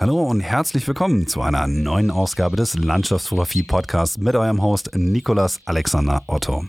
Hallo und herzlich willkommen zu einer neuen Ausgabe des Landschaftsfotografie Podcasts mit eurem Host Nikolas Alexander Otto.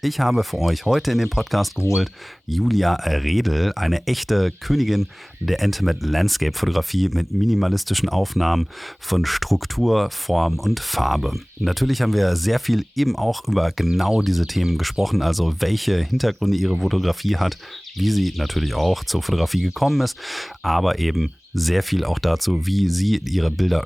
Ich habe für euch heute in den Podcast geholt Julia Redel, eine echte Königin der Intimate Landscape Fotografie mit minimalistischen Aufnahmen von Struktur, Form und Farbe. Natürlich haben wir sehr viel eben auch über genau diese Themen gesprochen, also welche Hintergründe ihre Fotografie hat, wie sie natürlich auch zur Fotografie gekommen ist, aber eben sehr viel auch dazu, wie sie ihre Bilder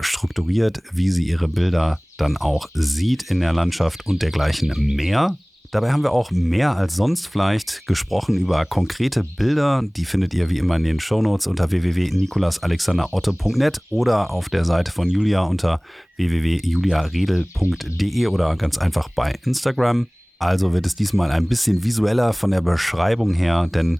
strukturiert, wie sie ihre Bilder dann auch sieht in der Landschaft und dergleichen mehr. Dabei haben wir auch mehr als sonst vielleicht gesprochen über konkrete Bilder. Die findet ihr wie immer in den Shownotes unter www.nikolasalexanderotto.net oder auf der Seite von Julia unter www.juliaredel.de oder ganz einfach bei Instagram. Also wird es diesmal ein bisschen visueller von der Beschreibung her, denn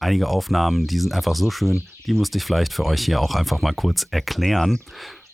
einige Aufnahmen, die sind einfach so schön, die musste ich vielleicht für euch hier auch einfach mal kurz erklären.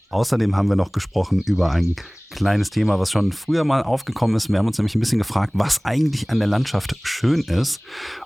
Außerdem haben wir noch gesprochen über ein kleines Thema, was schon früher mal aufgekommen ist. Wir haben uns nämlich ein bisschen gefragt, was eigentlich an der Landschaft schön ist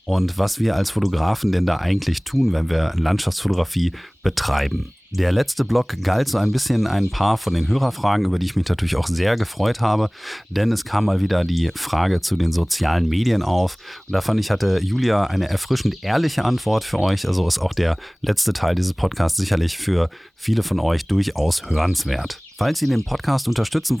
und was wir als Fotografen denn da eigentlich tun, wenn wir Landschaftsfotografie betreiben. Der letzte Blog galt so ein bisschen ein paar von den Hörerfragen, über die ich mich natürlich auch sehr gefreut habe, denn es kam mal wieder die Frage zu den sozialen Medien auf. Und da fand ich, hatte Julia eine erfrischend ehrliche Antwort für euch. Also ist auch der letzte Teil dieses Podcasts sicherlich für viele von euch durchaus hörenswert. Falls ihr den Podcast unterstützen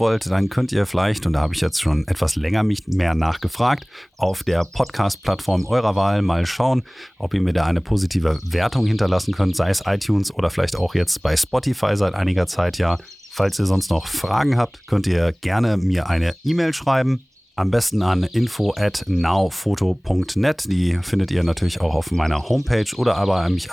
wollt, dann könnt ihr vielleicht, und da habe ich jetzt schon etwas länger mich mehr nachgefragt, auf der Podcast-Plattform eurer Wahl mal schauen, ob ihr mir da eine positive Wertung hinterlassen könnt, sei es iTunes oder vielleicht auch jetzt bei Spotify seit einiger Zeit ja. Falls ihr sonst noch Fragen habt, könnt ihr gerne mir eine E-Mail schreiben. Am besten an info at nowphoto.net. Die findet ihr natürlich auch auf meiner Homepage oder aber mich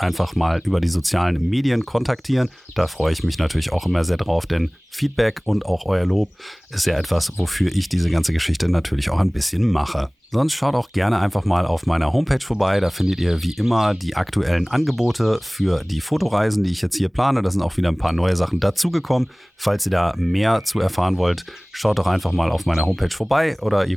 einfach mal über die sozialen Medien kontaktieren. Da freue ich mich natürlich auch immer sehr drauf, denn Feedback und auch euer Lob ist ja etwas, wofür ich diese ganze Geschichte natürlich auch ein bisschen mache. Sonst schaut auch gerne einfach mal auf meiner Homepage vorbei. Da findet ihr wie immer die aktuellen Angebote für die Fotoreisen, die ich jetzt hier plane. Da sind auch wieder ein paar neue Sachen dazugekommen. Falls ihr da mehr zu erfahren wollt, schaut doch einfach mal auf meiner Homepage vorbei oder ihr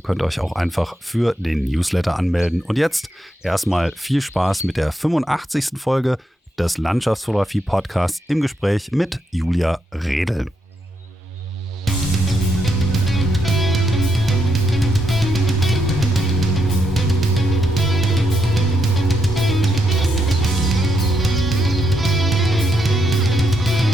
könnt euch auch einfach für den Newsletter anmelden. Und jetzt erstmal viel Spaß mit der 85. Folge des Landschaftsfotografie Podcasts im Gespräch mit Julia Redel.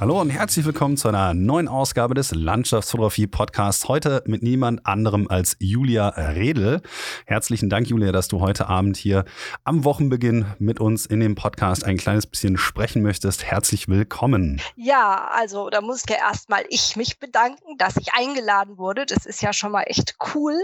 Hallo und herzlich willkommen zu einer neuen Ausgabe des Landschaftsfotografie Podcasts. Heute mit niemand anderem als Julia Redel. Herzlichen Dank, Julia, dass du heute Abend hier am Wochenbeginn mit uns in dem Podcast ein kleines bisschen sprechen möchtest. Herzlich willkommen. Ja, also da muss ja erstmal ich mich bedanken, dass ich eingeladen wurde. Das ist ja schon mal echt cool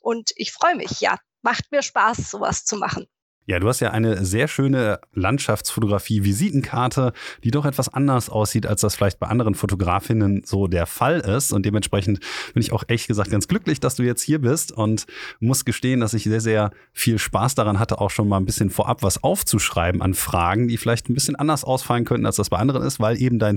und ich freue mich. Ja, macht mir Spaß, sowas zu machen. Ja, du hast ja eine sehr schöne Landschaftsfotografie-Visitenkarte, die doch etwas anders aussieht, als das vielleicht bei anderen Fotografinnen so der Fall ist. Und dementsprechend bin ich auch echt gesagt ganz glücklich, dass du jetzt hier bist und muss gestehen, dass ich sehr, sehr viel Spaß daran hatte, auch schon mal ein bisschen vorab was aufzuschreiben an Fragen, die vielleicht ein bisschen anders ausfallen könnten, als das bei anderen ist, weil eben dein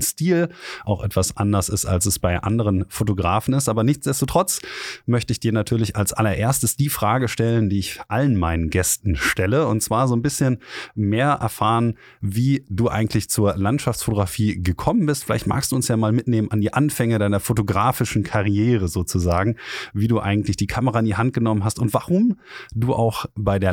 Stil auch etwas anders ist, als es bei anderen Fotografen ist. Aber nichtsdestotrotz möchte ich dir natürlich als allererstes die Frage stellen, die ich allen meinen Gästen stelle. Und zwar so ein bisschen mehr erfahren, wie du eigentlich zur Landschaftsfotografie gekommen bist. Vielleicht magst du uns ja mal mitnehmen an die Anfänge deiner fotografischen Karriere sozusagen, wie du eigentlich die Kamera in die Hand genommen hast und warum du auch bei der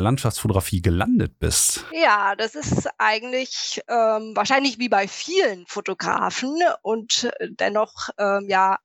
Landschaftsfotografie gelandet bist. Ja, das ist eigentlich ähm, wahrscheinlich wie bei vielen Fotografen und dennoch ähm, ja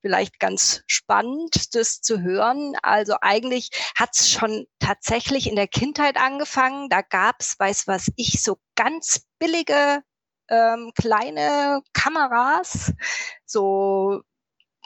vielleicht ganz spannend, das zu hören. Also eigentlich hat es schon tatsächlich in der Kindheit angefangen. Da gab es, weiß was ich, so ganz billige ähm, kleine Kameras, so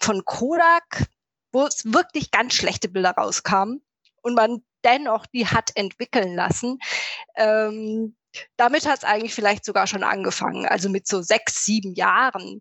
von Kodak, wo es wirklich ganz schlechte Bilder rauskamen und man dennoch die hat entwickeln lassen. Ähm, damit hat es eigentlich vielleicht sogar schon angefangen, also mit so sechs, sieben Jahren.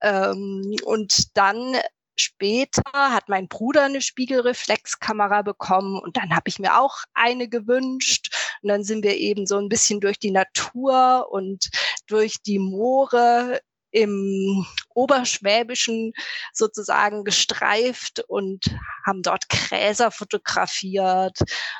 Ähm, und dann später hat mein Bruder eine Spiegelreflexkamera bekommen und dann habe ich mir auch eine gewünscht. Und dann sind wir eben so ein bisschen durch die Natur und durch die Moore im Oberschwäbischen sozusagen gestreift und haben dort Gräser fotografiert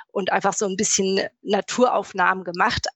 und einfach so ein bisschen Naturaufnahmen gemacht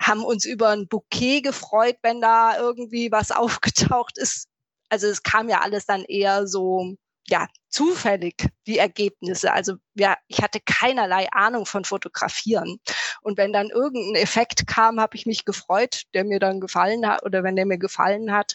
haben uns über ein Bouquet gefreut, wenn da irgendwie was aufgetaucht ist. Also es kam ja alles dann eher so ja, zufällig die Ergebnisse. Also ja, ich hatte keinerlei Ahnung von Fotografieren. Und wenn dann irgendein Effekt kam, habe ich mich gefreut, der mir dann gefallen hat oder wenn der mir gefallen hat.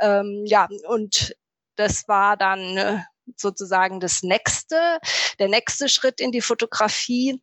Ähm, ja, und das war dann äh, sozusagen das nächste, der nächste Schritt in die Fotografie.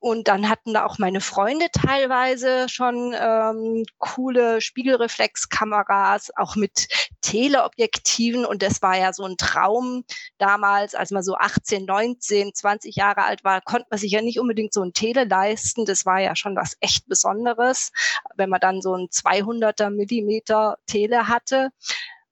Und dann hatten da auch meine Freunde teilweise schon ähm, coole Spiegelreflexkameras, auch mit Teleobjektiven. Und das war ja so ein Traum damals, als man so 18, 19, 20 Jahre alt war, konnte man sich ja nicht unbedingt so ein Tele leisten. Das war ja schon was echt Besonderes, wenn man dann so ein 200er Millimeter Tele hatte.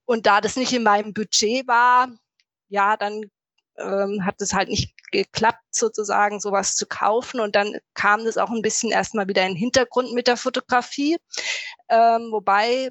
Und da das nicht in meinem Budget war, ja, dann ähm, hat es halt nicht geklappt, sozusagen sowas zu kaufen. Und dann kam das auch ein bisschen erstmal wieder in den Hintergrund mit der Fotografie. Ähm, wobei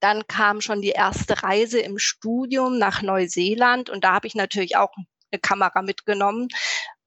dann kam schon die erste Reise im Studium nach Neuseeland und da habe ich natürlich auch eine Kamera mitgenommen,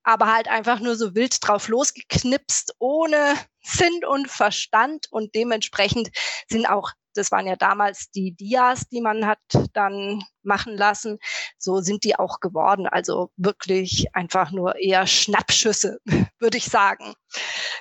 aber halt einfach nur so wild drauf losgeknipst, ohne Sinn und Verstand und dementsprechend sind auch das waren ja damals die Dias, die man hat dann machen lassen. So sind die auch geworden. Also wirklich einfach nur eher Schnappschüsse, würde ich sagen.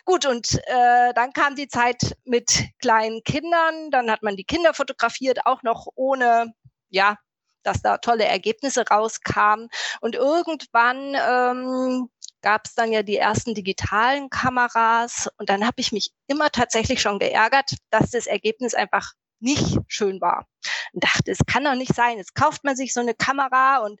Gut, und äh, dann kam die Zeit mit kleinen Kindern. Dann hat man die Kinder fotografiert, auch noch ohne, ja, dass da tolle Ergebnisse rauskamen. Und irgendwann ähm, gab es dann ja die ersten digitalen Kameras und dann habe ich mich immer tatsächlich schon geärgert, dass das Ergebnis einfach nicht schön war. Und dachte, es kann doch nicht sein. Jetzt kauft man sich so eine Kamera und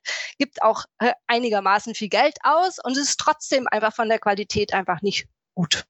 gibt auch äh, einigermaßen viel Geld aus und es ist trotzdem einfach von der Qualität einfach nicht gut.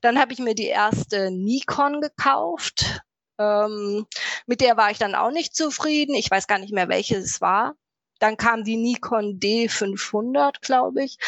Dann habe ich mir die erste Nikon gekauft. Ähm, mit der war ich dann auch nicht zufrieden. Ich weiß gar nicht mehr, welche es war. Dann kam die Nikon D500, glaube ich.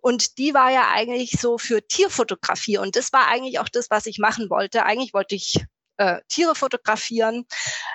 Und die war ja eigentlich so für Tierfotografie. Und das war eigentlich auch das, was ich machen wollte. Eigentlich wollte ich äh, Tiere fotografieren,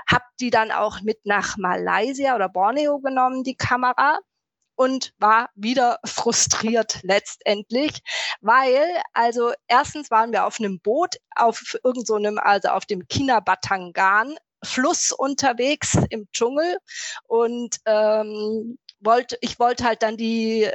habe die dann auch mit nach Malaysia oder Borneo genommen, die Kamera und war wieder frustriert letztendlich, weil also erstens waren wir auf einem Boot auf irgendeinem so also auf dem Kinabatangan Fluss unterwegs im Dschungel und ähm, wollte ich wollte halt dann die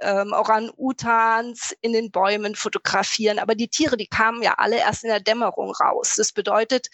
ähm, Orang-Utans in den Bäumen fotografieren. Aber die Tiere, die kamen ja alle erst in der Dämmerung raus. Das bedeutet,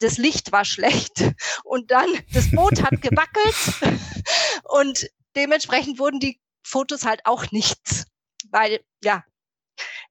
das Licht war schlecht und dann das Boot hat gewackelt und dementsprechend wurden die Fotos halt auch nichts, weil ja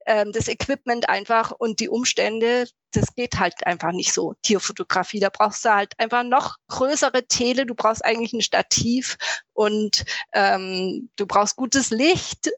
ähm, das Equipment einfach und die Umstände, das geht halt einfach nicht so. Tierfotografie, da brauchst du halt einfach noch größere Tele, du brauchst eigentlich ein Stativ und ähm, du brauchst gutes Licht.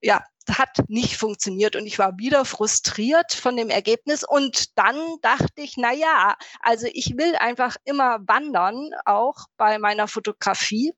Ja, hat nicht funktioniert und ich war wieder frustriert von dem Ergebnis und dann dachte ich, na ja, also ich will einfach immer wandern, auch bei meiner Fotografie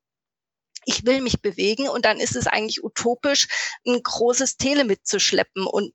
ich will mich bewegen und dann ist es eigentlich utopisch, ein großes Tele mitzuschleppen und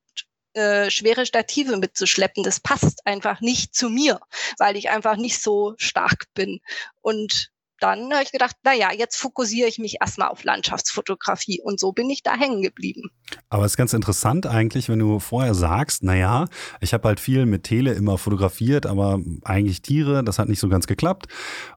äh, schwere Stative mitzuschleppen. Das passt einfach nicht zu mir, weil ich einfach nicht so stark bin. Und dann habe ich gedacht, na ja, jetzt fokussiere ich mich erstmal auf Landschaftsfotografie und so bin ich da hängen geblieben. Aber es ist ganz interessant eigentlich, wenn du vorher sagst, na ja, ich habe halt viel mit Tele immer fotografiert, aber eigentlich Tiere, das hat nicht so ganz geklappt.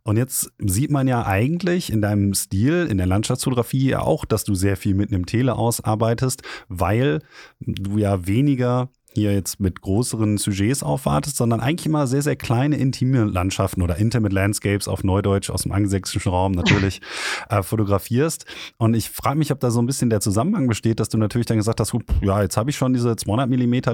Und jetzt sieht man ja eigentlich in deinem Stil, in der Landschaftsfotografie auch, dass du sehr viel mit einem Tele ausarbeitest, weil du ja weniger hier jetzt mit größeren Sujets aufwartest, sondern eigentlich immer sehr, sehr kleine, intime Landschaften oder Intimate Landscapes auf Neudeutsch aus dem angelsächsischen Raum natürlich äh, fotografierst. Und ich frage mich, ob da so ein bisschen der Zusammenhang besteht, dass du natürlich dann gesagt hast, ja, jetzt habe ich schon diese 200 Millimeter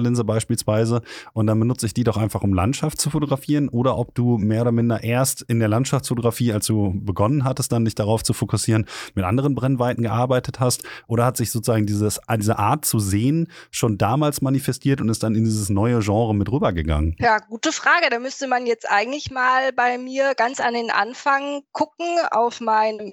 Linse beispielsweise und dann benutze ich die doch einfach, um Landschaft zu fotografieren oder ob du mehr oder minder erst in der Landschaftsfotografie, als du begonnen hattest, dann dich darauf zu fokussieren, mit anderen Brennweiten gearbeitet hast oder hat sich sozusagen dieses, diese Art zu sehen schon damals manifestiert und ist dann in dieses neue Genre mit rübergegangen? Ja, gute Frage. Da müsste man jetzt eigentlich mal bei mir ganz an den Anfang gucken auf meinem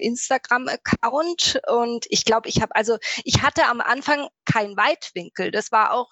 Instagram-Account. Und ich glaube, ich habe also, ich hatte am Anfang kein Weitwinkel. Das war auch,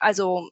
also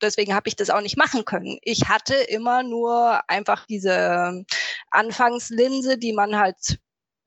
deswegen habe ich das auch nicht machen können. Ich hatte immer nur einfach diese Anfangslinse, die man halt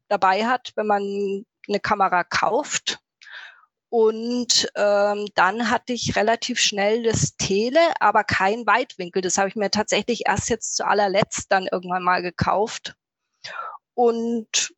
dabei hat, wenn man eine Kamera kauft. Und ähm, dann hatte ich relativ schnell das Tele, aber kein Weitwinkel. Das habe ich mir tatsächlich erst jetzt zu allerletzt dann irgendwann mal gekauft. Und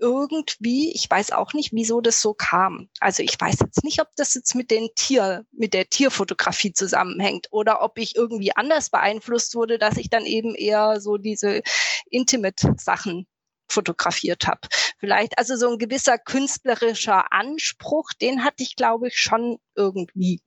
irgendwie, ich weiß auch nicht, wieso das so kam. Also ich weiß jetzt nicht, ob das jetzt mit den Tier, mit der Tierfotografie zusammenhängt oder ob ich irgendwie anders beeinflusst wurde, dass ich dann eben eher so diese Intimate-Sachen fotografiert habe. Vielleicht also so ein gewisser künstlerischer Anspruch, den hatte ich, glaube ich, schon irgendwie.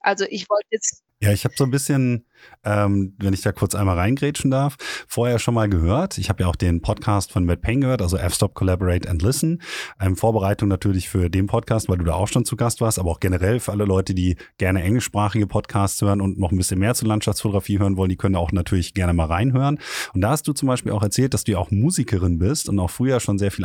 Also ich wollte jetzt ja, ich habe so ein bisschen, ähm, wenn ich da kurz einmal reingrätschen darf, vorher schon mal gehört. Ich habe ja auch den Podcast von Matt Payne gehört, also F-Stop, Collaborate and Listen. Ähm, Vorbereitung natürlich für den Podcast, weil du da auch schon zu Gast warst, aber auch generell für alle Leute, die gerne englischsprachige Podcasts hören und noch ein bisschen mehr zur Landschaftsfotografie hören wollen, die können auch natürlich gerne mal reinhören. Und da hast du zum Beispiel auch erzählt, dass du ja auch Musikerin bist und auch früher schon sehr viel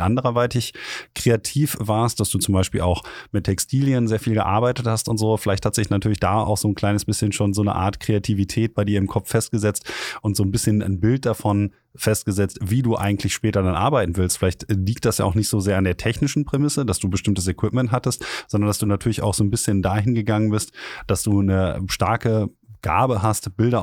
anderweitig kreativ warst, dass du zum Beispiel auch mit Textilien sehr viel gearbeitet hast und so. Vielleicht hat sich natürlich da auch so ein kleines bisschen schon schon so eine Art Kreativität bei dir im Kopf festgesetzt und so ein bisschen ein Bild davon festgesetzt, wie du eigentlich später dann arbeiten willst. Vielleicht liegt das ja auch nicht so sehr an der technischen Prämisse, dass du bestimmtes Equipment hattest, sondern dass du natürlich auch so ein bisschen dahin gegangen bist, dass du eine starke Gabe hast, Bilder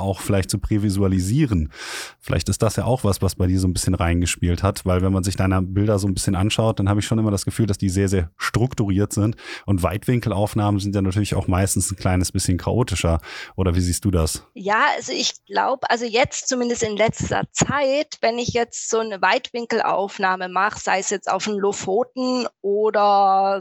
auch vielleicht zu prävisualisieren. Vielleicht ist das ja auch was, was bei dir so ein bisschen reingespielt hat, weil wenn man sich deine Bilder so ein bisschen anschaut, dann habe ich schon immer das Gefühl, dass die sehr, sehr strukturiert sind und Weitwinkelaufnahmen sind ja natürlich auch meistens ein kleines bisschen chaotischer. Oder wie siehst du das? Ja, also ich glaube, also jetzt zumindest in letzter Zeit, wenn ich jetzt so eine Weitwinkelaufnahme mache, sei es jetzt auf den Lofoten oder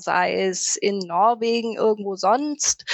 sei es in Norwegen irgendwo sonst,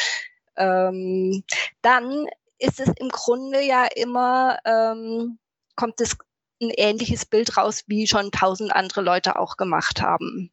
ähm, dann ist es im Grunde ja immer, ähm, kommt es ein ähnliches Bild raus, wie schon tausend andere Leute auch gemacht haben.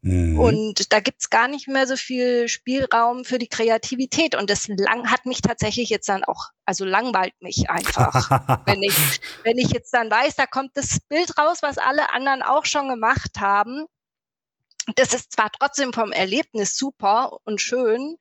Mhm. Und da gibt's gar nicht mehr so viel Spielraum für die Kreativität. Und das lang, hat mich tatsächlich jetzt dann auch, also langweilt mich einfach. wenn, ich, wenn ich jetzt dann weiß, da kommt das Bild raus, was alle anderen auch schon gemacht haben das ist zwar trotzdem vom Erlebnis super und schön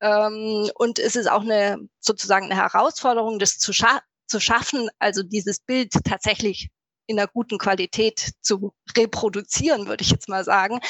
ähm, und es ist auch eine sozusagen eine Herausforderung, das zu, scha zu schaffen, also dieses Bild tatsächlich in einer guten Qualität zu reproduzieren, würde ich jetzt mal sagen.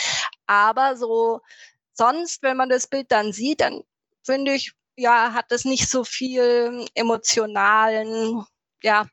Aber so sonst, wenn man das Bild dann sieht, dann finde ich, ja, hat es nicht so viel emotionalen, ja,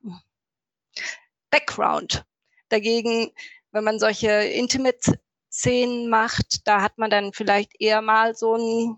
Background. Dagegen, wenn man solche Intimate Szenen macht, da hat man dann vielleicht eher mal so ein,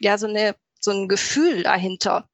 ja, so eine, so ein Gefühl dahinter.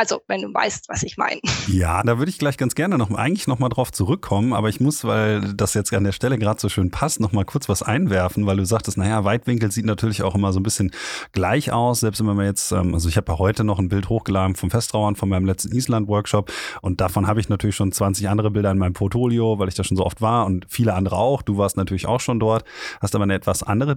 Also, wenn du weißt, was ich meine. Ja, da würde ich gleich ganz gerne noch eigentlich noch mal drauf zurückkommen, aber ich muss, weil das jetzt an der Stelle gerade so schön passt, noch mal kurz was einwerfen, weil du sagtest, naja, Weitwinkel sieht natürlich auch immer so ein bisschen gleich aus, selbst wenn man jetzt, ähm, also ich habe ja heute noch ein Bild hochgeladen vom Festrauern von meinem letzten Island-Workshop und davon habe ich natürlich schon 20 andere Bilder in meinem Portfolio, weil ich da schon so oft war und viele andere auch. Du warst natürlich auch schon dort, hast aber eine etwas andere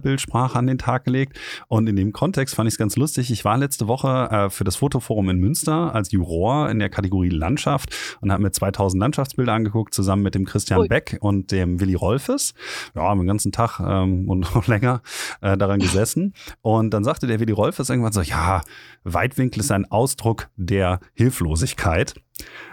Bildsprache an den Tag gelegt und in dem Kontext fand ich es ganz lustig. Ich war letzte Woche äh, für das Fotoforum in Münster als Juror in der Kategorie Landschaft und habe mir 2000 Landschaftsbilder angeguckt, zusammen mit dem Christian Ui. Beck und dem Willi Rolfes. Ja, haben den ganzen Tag ähm, und noch länger äh, daran gesessen. Und dann sagte der Willi Rolfes irgendwann so, ja, Weitwinkel ist ein Ausdruck der Hilflosigkeit.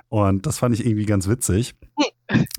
Und das fand ich irgendwie ganz witzig.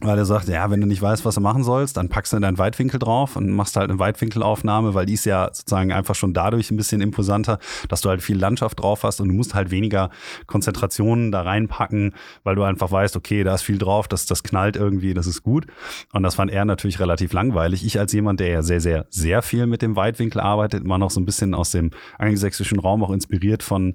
Weil er sagt, ja, wenn du nicht weißt, was du machen sollst, dann packst du deinen Weitwinkel drauf und machst halt eine Weitwinkelaufnahme, weil die ist ja sozusagen einfach schon dadurch ein bisschen imposanter, dass du halt viel Landschaft drauf hast und du musst halt weniger Konzentrationen da reinpacken, weil du einfach weißt, okay, da ist viel drauf, das, das knallt irgendwie, das ist gut. Und das fand er natürlich relativ langweilig. Ich als jemand, der ja sehr, sehr, sehr viel mit dem Weitwinkel arbeitet, immer noch so ein bisschen aus dem angelsächsischen Raum auch inspiriert von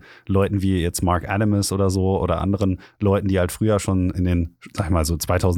Leuten wie jetzt Mark Adamus oder so oder anderen Leuten, die halt früher schon in den, sag ich mal, so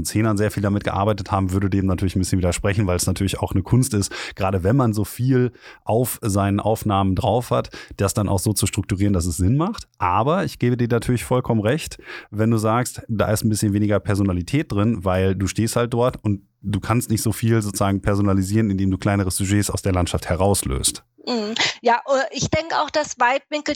2010ern sehr viel damit gearbeitet haben, würde dem natürlich ein bisschen widersprechen, weil es natürlich auch eine Kunst ist, gerade wenn man so viel auf seinen Aufnahmen drauf hat, das dann auch so zu strukturieren, dass es Sinn macht. Aber ich gebe dir natürlich vollkommen recht, wenn du sagst, da ist ein bisschen weniger Personalität drin, weil du stehst halt dort und du kannst nicht so viel sozusagen personalisieren, indem du kleinere Sujets aus der Landschaft herauslöst. Mhm. Ja, äh, ich denke auch, dass Weitwinkel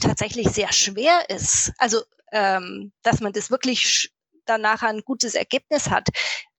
tatsächlich sehr schwer ist. Also, ähm, dass man das wirklich danach ein gutes Ergebnis hat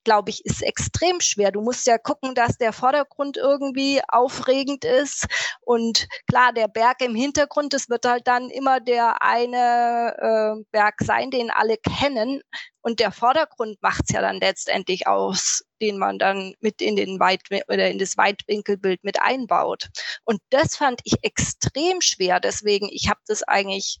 glaube ich, ist extrem schwer. Du musst ja gucken, dass der Vordergrund irgendwie aufregend ist. Und klar, der Berg im Hintergrund, das wird halt dann immer der eine äh, Berg sein, den alle kennen. Und der Vordergrund macht's ja dann letztendlich aus, den man dann mit in den Weit oder in das Weitwinkelbild mit einbaut. Und das fand ich extrem schwer. Deswegen, ich habe das eigentlich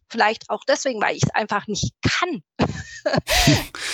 vielleicht auch deswegen, weil ich es einfach nicht kann.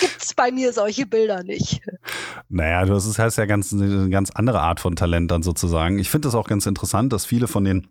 Gibt's bei mir solche Bilder nicht. Naja, das heißt ja ganz, eine ganz andere Art von Talent dann sozusagen. Ich finde das auch ganz interessant, dass viele von den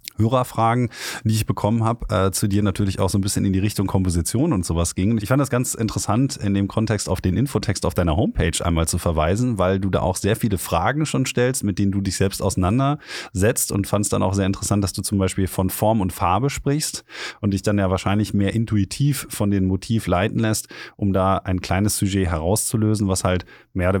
Hörerfragen, die ich bekommen habe, äh, zu dir natürlich auch so ein bisschen in die Richtung Komposition und sowas ging. Ich fand das ganz interessant, in dem Kontext auf den Infotext auf deiner Homepage einmal zu verweisen, weil du da auch sehr viele Fragen schon stellst, mit denen du dich selbst auseinandersetzt und fand es dann auch sehr interessant, dass du zum Beispiel von Form und Farbe sprichst und dich dann ja wahrscheinlich mehr intuitiv von dem Motiv leiten lässt, um da ein kleines Sujet herauszulösen, was halt mehr oder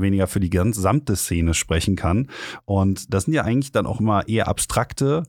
weniger für die gesamte Szene sprechen kann. Und das sind ja eigentlich dann auch immer eher abstrakte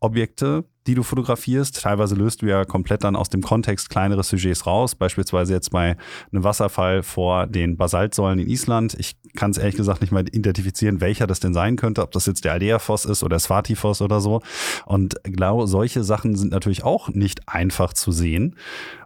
Objekte, die du fotografierst. Teilweise löst du ja komplett dann aus dem Kontext kleinere Sujets raus, beispielsweise jetzt bei einem Wasserfall vor den Basaltsäulen in Island. Ich kann es ehrlich gesagt nicht mal identifizieren, welcher das denn sein könnte, ob das jetzt der Aldea-Foss ist oder Swati-Foss oder so. Und genau solche Sachen sind natürlich auch nicht einfach zu sehen.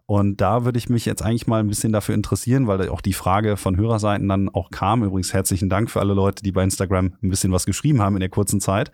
Und da würde ich mich jetzt eigentlich mal ein bisschen dafür interessieren, weil auch die Frage von Hörerseiten dann auch kam. Übrigens herzlichen Dank für alle Leute, die bei Instagram ein bisschen was geschrieben haben in der kurzen Zeit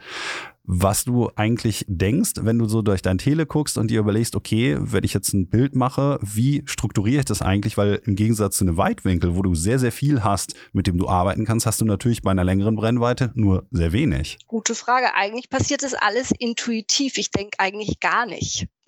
was du eigentlich denkst, wenn du so durch dein Tele guckst und dir überlegst, okay, wenn ich jetzt ein Bild mache, wie strukturiere ich das eigentlich? Weil im Gegensatz zu einem Weitwinkel, wo du sehr, sehr viel hast, mit dem du arbeiten kannst, hast du natürlich bei einer längeren Brennweite nur sehr wenig. Gute Frage. Eigentlich passiert das alles intuitiv. Ich denke eigentlich gar nicht.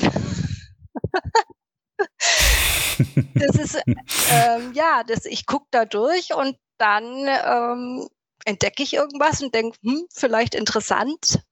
das ist, ähm, ja, das, ich gucke da durch und dann ähm, entdecke ich irgendwas und denke, hm, vielleicht interessant.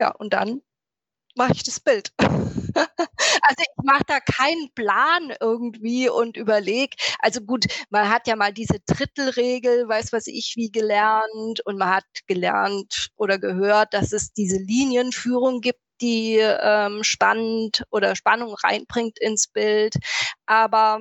Ja, und dann mache ich das Bild. also ich mache da keinen Plan irgendwie und überlege. Also gut, man hat ja mal diese Drittelregel, weiß was ich wie gelernt und man hat gelernt oder gehört, dass es diese Linienführung gibt, die ähm, spannend oder Spannung reinbringt ins Bild. Aber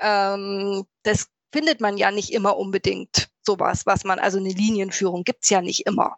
ähm, das findet man ja nicht immer unbedingt sowas, was man, also eine Linienführung gibt's ja nicht immer.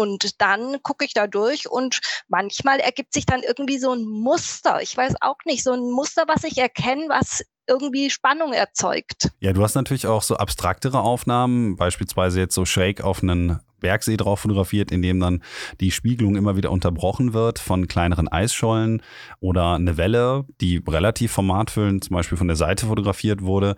Und dann gucke ich da durch und manchmal ergibt sich dann irgendwie so ein Muster. Ich weiß auch nicht, so ein Muster, was ich erkenne, was irgendwie Spannung erzeugt. Ja, du hast natürlich auch so abstraktere Aufnahmen, beispielsweise jetzt so schräg auf einen Bergsee drauf fotografiert, in dem dann die Spiegelung immer wieder unterbrochen wird von kleineren Eisschollen oder eine Welle, die relativ formatfüllend zum Beispiel von der Seite fotografiert wurde,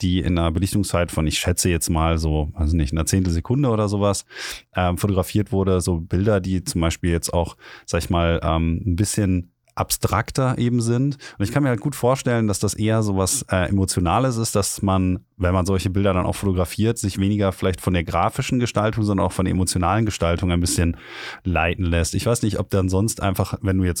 die in einer Belichtungszeit von, ich schätze jetzt mal so, also nicht, einer Zehntelsekunde oder sowas, äh, fotografiert wurde. So Bilder, die zum Beispiel jetzt auch, sag ich mal, ähm, ein bisschen abstrakter eben sind. Und ich kann mir halt gut vorstellen, dass das eher so was äh, Emotionales ist, dass man, wenn man solche Bilder dann auch fotografiert, sich weniger vielleicht von der grafischen Gestaltung, sondern auch von der emotionalen Gestaltung ein bisschen leiten lässt. Ich weiß nicht, ob dann sonst einfach, wenn du jetzt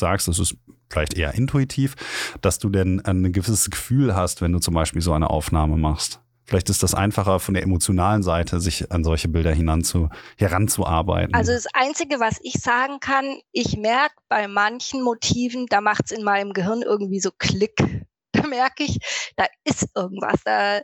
sagst, das ist vielleicht eher intuitiv, dass du denn ein gewisses Gefühl hast, wenn du zum Beispiel so eine Aufnahme machst. Vielleicht ist das einfacher von der emotionalen Seite, sich an solche Bilder hinanzu, heranzuarbeiten. Also das Einzige, was ich sagen kann, ich merke bei manchen Motiven, da macht es in meinem Gehirn irgendwie so Klick. Da merke ich, da ist irgendwas. Da,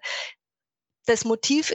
das Motiv,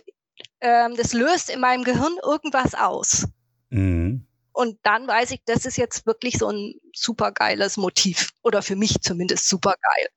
ähm, das löst in meinem Gehirn irgendwas aus. Mhm. Und dann weiß ich, das ist jetzt wirklich so ein supergeiles Motiv oder für mich zumindest supergeil.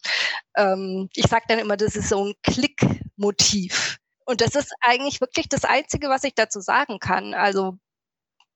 Ähm, ich sage dann immer, das ist so ein Klickmotiv. Und das ist eigentlich wirklich das Einzige, was ich dazu sagen kann. Also,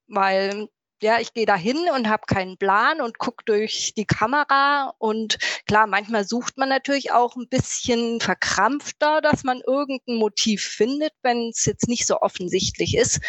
weil ja, ich gehe da hin und habe keinen Plan und gucke durch die Kamera. Und klar, manchmal sucht man natürlich auch ein bisschen verkrampfter, dass man irgendein Motiv findet, wenn es jetzt nicht so offensichtlich ist.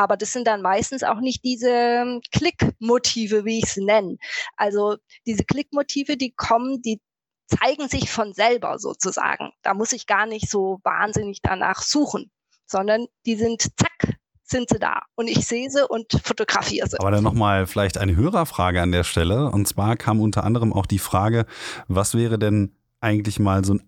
Aber das sind dann meistens auch nicht diese ähm, Klickmotive, wie ich es nenne. Also diese Klickmotive, die kommen, die zeigen sich von selber sozusagen. Da muss ich gar nicht so wahnsinnig danach suchen, sondern die sind zack, sind sie da und ich sehe sie und fotografiere sie. Aber dann nochmal vielleicht eine Hörerfrage an der Stelle. Und zwar kam unter anderem auch die Frage, was wäre denn eigentlich mal so ein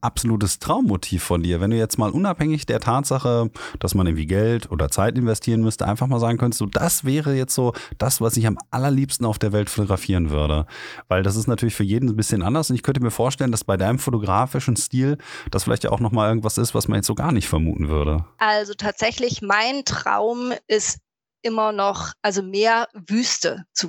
absolutes Traummotiv von dir? Wenn du jetzt mal unabhängig der Tatsache, dass man irgendwie Geld oder Zeit investieren müsste, einfach mal sagen könntest, so das wäre jetzt so das, was ich am allerliebsten auf der Welt fotografieren würde. Weil das ist natürlich für jeden ein bisschen anders und ich könnte mir vorstellen, dass bei deinem fotografischen Stil das vielleicht ja auch nochmal irgendwas ist, was man jetzt so gar nicht vermuten würde. Also tatsächlich, mein Traum ist immer noch, also mehr Wüste zu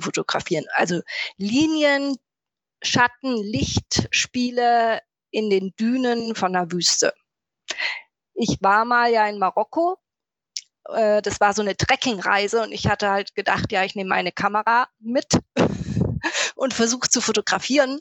fotografieren. Also Linien, Schatten, Lichtspiele in den Dünen von der Wüste. Ich war mal ja in Marokko. Äh, das war so eine Trekkingreise und ich hatte halt gedacht, ja, ich nehme meine Kamera mit und versuche zu fotografieren,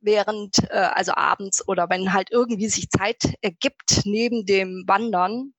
während, äh, also abends oder wenn halt irgendwie sich Zeit ergibt neben dem Wandern,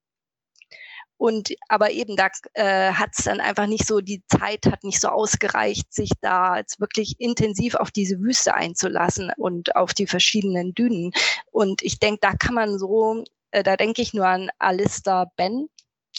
und aber eben da äh, hat es dann einfach nicht so, die Zeit hat nicht so ausgereicht, sich da jetzt wirklich intensiv auf diese Wüste einzulassen und auf die verschiedenen Dünen. Und ich denke, da kann man so, äh, da denke ich nur an Alistair Ben.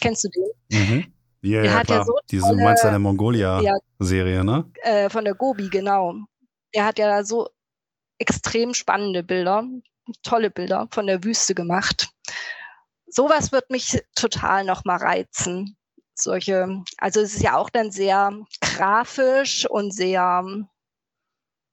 Kennst du den? Mhm. Ja, der ja, hat klar. ja so Diese tolle, du eine Mongolia-Serie, ja, ne? Äh, von der Gobi, genau. Der hat ja da so extrem spannende Bilder, tolle Bilder von der Wüste gemacht sowas wird mich total nochmal reizen. Solche, also es ist ja auch dann sehr grafisch und sehr,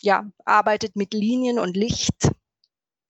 ja, arbeitet mit Linien und Licht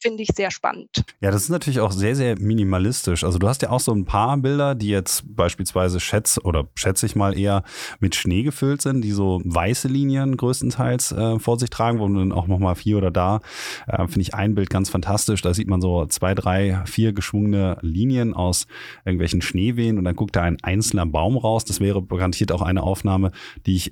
finde ich sehr spannend. Ja, das ist natürlich auch sehr, sehr minimalistisch. Also du hast ja auch so ein paar Bilder, die jetzt beispielsweise schätze oder schätze ich mal eher mit Schnee gefüllt sind, die so weiße Linien größtenteils äh, vor sich tragen, wo dann auch nochmal vier oder da, äh, finde ich ein Bild ganz fantastisch. Da sieht man so zwei, drei, vier geschwungene Linien aus irgendwelchen Schneewehen und dann guckt da ein einzelner Baum raus. Das wäre garantiert auch eine Aufnahme, die ich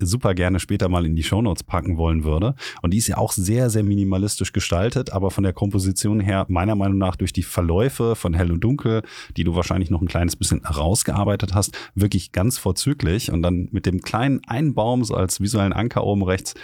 super gerne später mal in die Shownotes packen wollen würde. Und die ist ja auch sehr, sehr minimalistisch gestaltet, aber von der Komposition Komposition her meiner Meinung nach durch die Verläufe von Hell und Dunkel, die du wahrscheinlich noch ein kleines bisschen rausgearbeitet hast, wirklich ganz vorzüglich. Und dann mit dem kleinen einen Baum so als visuellen Anker oben rechts,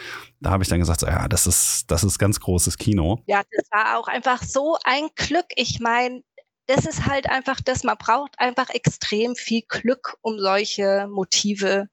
da habe ich dann gesagt, so, ja, das ist, das ist ganz großes Kino. Ja, das war auch einfach so ein Glück. Ich meine, das ist halt einfach das, man braucht einfach extrem viel Glück, um solche Motive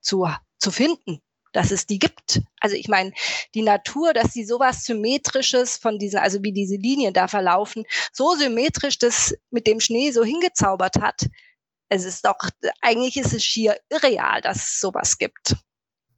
zu, zu finden dass es die gibt. Also ich meine, die Natur, dass sie sowas Symmetrisches von diesen, also wie diese Linien da verlaufen, so symmetrisch das mit dem Schnee so hingezaubert hat. Es ist doch, eigentlich ist es schier irreal, dass es sowas gibt.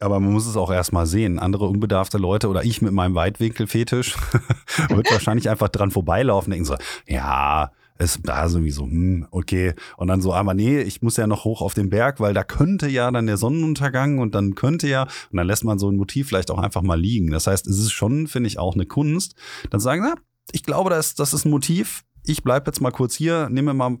Aber man muss es auch erstmal sehen. Andere unbedarfte Leute oder ich mit meinem Weitwinkelfetisch wird wahrscheinlich einfach dran vorbeilaufen und denken so, ja, es war sowieso, hm, okay. Und dann so, aber nee, ich muss ja noch hoch auf den Berg, weil da könnte ja dann der Sonnenuntergang und dann könnte ja, und dann lässt man so ein Motiv vielleicht auch einfach mal liegen. Das heißt, es ist schon, finde ich, auch eine Kunst. Dann sagen, na, ich glaube, das, das ist ein Motiv. Ich bleibe jetzt mal kurz hier, nehme mal ein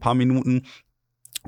paar Minuten,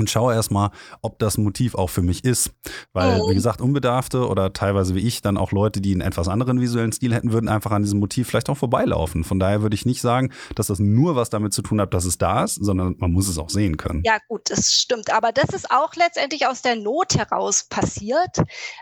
und schaue erstmal, ob das Motiv auch für mich ist. Weil, wie gesagt, Unbedarfte oder teilweise wie ich, dann auch Leute, die einen etwas anderen visuellen Stil hätten, würden einfach an diesem Motiv vielleicht auch vorbeilaufen. Von daher würde ich nicht sagen, dass das nur was damit zu tun hat, dass es da ist, sondern man muss es auch sehen können. Ja, gut, das stimmt. Aber das ist auch letztendlich aus der Not heraus passiert,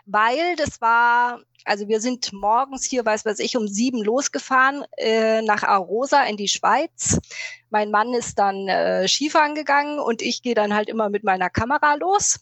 weil das war also wir sind morgens hier, weiß was ich, um sieben losgefahren äh, nach Arosa in die Schweiz. Mein Mann ist dann äh, Skifahren gegangen und ich gehe dann halt immer mit meiner Kamera los.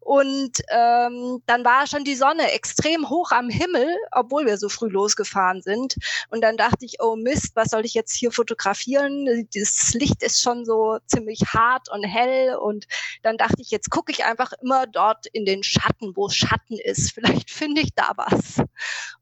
Und ähm, dann war schon die Sonne extrem hoch am Himmel, obwohl wir so früh losgefahren sind. Und dann dachte ich, oh Mist, was soll ich jetzt hier fotografieren? Das Licht ist schon so ziemlich hart und hell. Und dann dachte ich, jetzt gucke ich einfach immer dort in den Schatten, wo Schatten ist. Vielleicht finde ich da was.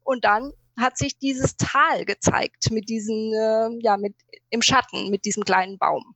Und dann hat sich dieses Tal gezeigt mit diesen, äh, ja, mit im Schatten, mit diesem kleinen Baum.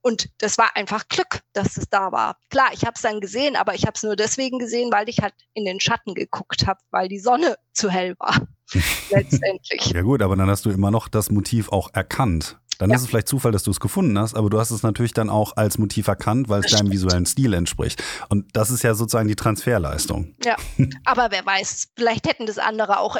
Und das war einfach Glück, dass es da war. Klar, ich habe es dann gesehen, aber ich habe es nur deswegen gesehen, weil ich halt in den Schatten geguckt habe, weil die Sonne zu hell war. letztendlich. Ja gut, aber dann hast du immer noch das Motiv auch erkannt. Dann ja. ist es vielleicht Zufall, dass du es gefunden hast, aber du hast es natürlich dann auch als Motiv erkannt, weil es deinem visuellen Stil entspricht. Und das ist ja sozusagen die Transferleistung. Ja, aber wer weiß, vielleicht hätten das andere auch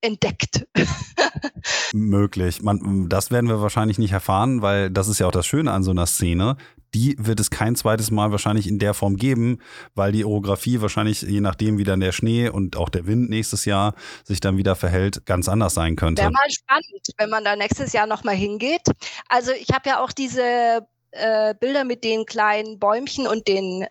entdeckt. Möglich. Man, das werden wir wahrscheinlich nicht erfahren, weil das ist ja auch das Schöne an so einer Szene die wird es kein zweites Mal wahrscheinlich in der Form geben, weil die Orografie wahrscheinlich, je nachdem, wie dann der Schnee und auch der Wind nächstes Jahr sich dann wieder verhält, ganz anders sein könnte. Wäre mal spannend, wenn man da nächstes Jahr nochmal hingeht. Also ich habe ja auch diese äh, Bilder mit den kleinen Bäumchen und den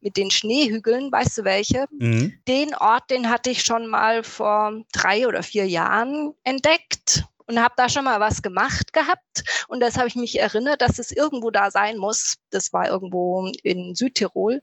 mit den Schneehügeln, weißt du welche? Mhm. Den Ort, den hatte ich schon mal vor drei oder vier Jahren entdeckt und habe da schon mal was gemacht gehabt. Und das habe ich mich erinnert, dass es irgendwo da sein muss. Das war irgendwo in Südtirol.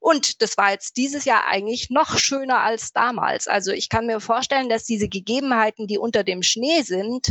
Und das war jetzt dieses Jahr eigentlich noch schöner als damals. Also ich kann mir vorstellen, dass diese Gegebenheiten, die unter dem Schnee sind,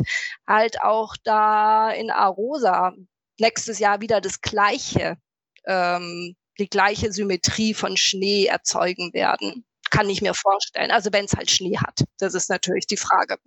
halt auch da in Arosa nächstes Jahr wieder das gleiche, ähm, die gleiche Symmetrie von Schnee erzeugen werden kann ich mir vorstellen. Also wenn es halt Schnee hat, das ist natürlich die Frage.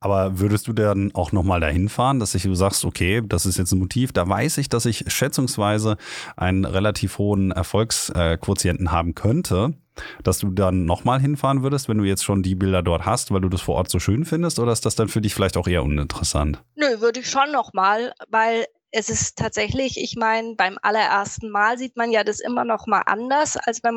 Aber würdest du dann auch nochmal dahin fahren, dass du sagst, okay, das ist jetzt ein Motiv, da weiß ich, dass ich schätzungsweise einen relativ hohen Erfolgsquotienten haben könnte, dass du dann nochmal hinfahren würdest, wenn du jetzt schon die Bilder dort hast, weil du das vor Ort so schön findest, oder ist das dann für dich vielleicht auch eher uninteressant? Nö, würde ich schon nochmal, weil es ist tatsächlich, ich meine, beim allerersten Mal sieht man ja das immer noch mal anders, als wenn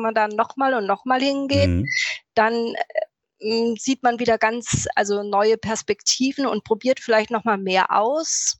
man dann noch mal und noch mal hingeht. Mhm. Dann äh, sieht man wieder ganz, also neue Perspektiven und probiert vielleicht noch mal mehr aus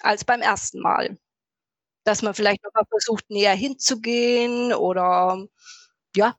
als beim ersten Mal. Dass man vielleicht noch mal versucht, näher hinzugehen oder ja,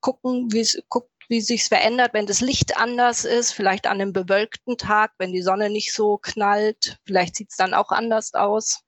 gucken, wie es guckt, wie sich's verändert, wenn das Licht anders ist, vielleicht an einem bewölkten Tag, wenn die Sonne nicht so knallt, vielleicht sieht's dann auch anders aus.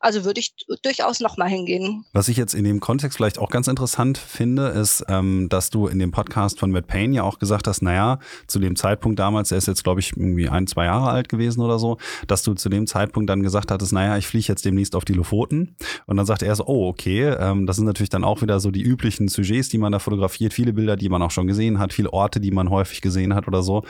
Also würde ich durchaus nochmal hingehen. Was ich jetzt in dem Kontext vielleicht auch ganz interessant finde, ist, ähm, dass du in dem Podcast von Matt Payne ja auch gesagt hast, naja, zu dem Zeitpunkt damals, er ist jetzt, glaube ich, irgendwie ein, zwei Jahre alt gewesen oder so, dass du zu dem Zeitpunkt dann gesagt hattest, naja, ich fliege jetzt demnächst auf die Lofoten. Und dann sagte er so, oh, okay, ähm, das sind natürlich dann auch wieder so die üblichen Sujets, die man da fotografiert, viele Bilder, die man auch schon gesehen hat, viele Orte, die man häufig gesehen hat oder so.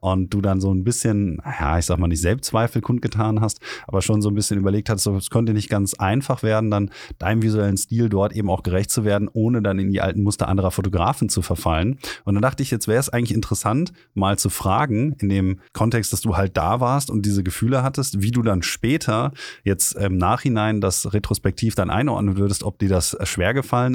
Und du dann so ein bisschen, ja, ich sag mal nicht Selbstzweifel kundgetan hast, aber schon so ein bisschen überlegt hast, so, es könnte nicht ganz einfach werden, dann deinem visuellen Stil dort eben auch gerecht zu werden, ohne dann in die alten Muster anderer Fotografen zu verfallen. Und dann dachte ich, jetzt wäre es eigentlich interessant, mal zu fragen, in dem Kontext, dass du halt da warst und diese Gefühle hattest, wie du dann später jetzt im Nachhinein das retrospektiv dann einordnen würdest, ob dir das schwer gefallen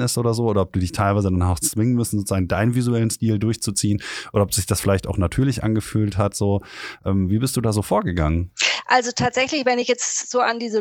ist oder so, oder ob du dich teilweise dann auch zwingen müssen, sozusagen deinen visuellen Stil durchzuziehen, oder ob sich das vielleicht auch natürlich angefühlt hat. So, ähm, wie bist du da so vorgegangen? Also tatsächlich, wenn ich jetzt so an diese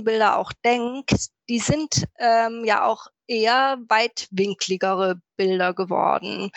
Lofotenbilder auch denke, die sind ähm, ja auch eher weitwinkligere Bilder geworden.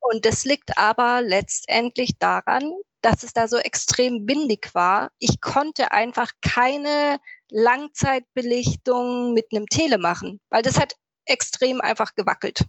Und das liegt aber letztendlich daran, dass es da so extrem windig war. Ich konnte einfach keine Langzeitbelichtung mit einem Tele machen, weil das hat extrem einfach gewackelt.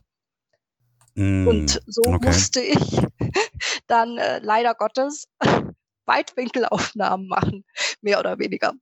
Mm, und so okay. musste ich dann äh, leider Gottes Weitwinkelaufnahmen machen, mehr oder weniger.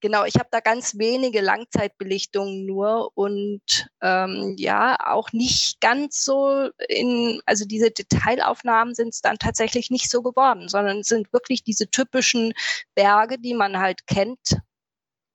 Genau, ich habe da ganz wenige Langzeitbelichtungen nur und ähm, ja, auch nicht ganz so in, also diese Detailaufnahmen sind es dann tatsächlich nicht so geworden, sondern sind wirklich diese typischen Berge, die man halt kennt,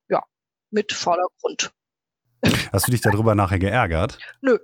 ja, mit Vordergrund. Hast du dich darüber nachher geärgert? Nö,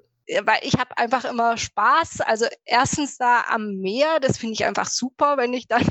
weil ich habe einfach immer Spaß. Also erstens da am Meer, das finde ich einfach super, wenn ich dann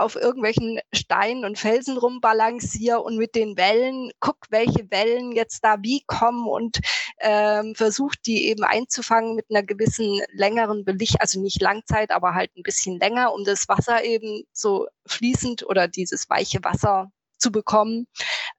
auf irgendwelchen Steinen und Felsen rumbalanciere und mit den Wellen guck, welche Wellen jetzt da wie kommen und ähm, versuche die eben einzufangen mit einer gewissen längeren Belicht, also nicht Langzeit, aber halt ein bisschen länger, um das Wasser eben so fließend oder dieses weiche Wasser zu bekommen.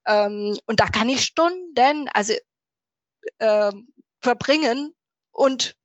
Ähm, und da kann ich Stunden, also äh, verbringen, und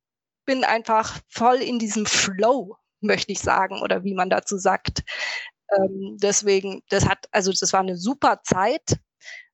bin einfach voll in diesem Flow, möchte ich sagen, oder wie man dazu sagt. Ähm, deswegen, das hat, also das war eine super Zeit,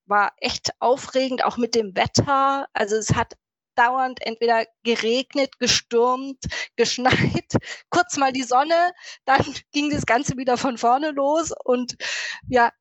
war echt aufregend, auch mit dem Wetter. Also es hat dauernd entweder geregnet, gestürmt, geschneit, kurz mal die Sonne, dann ging das Ganze wieder von vorne los und ja,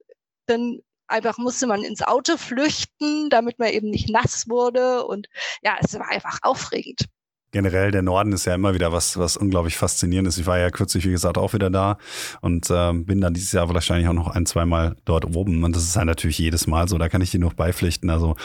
dann einfach musste man ins Auto flüchten, damit man eben nicht nass wurde. Und ja, es war einfach aufregend generell der Norden ist ja immer wieder was, was unglaublich faszinierend ist. Ich war ja kürzlich, wie gesagt, auch wieder da und äh, bin dann dieses Jahr wahrscheinlich auch noch ein, zwei Mal dort oben. Und das ist halt natürlich jedes Mal so, da kann ich dir noch beipflichten. Also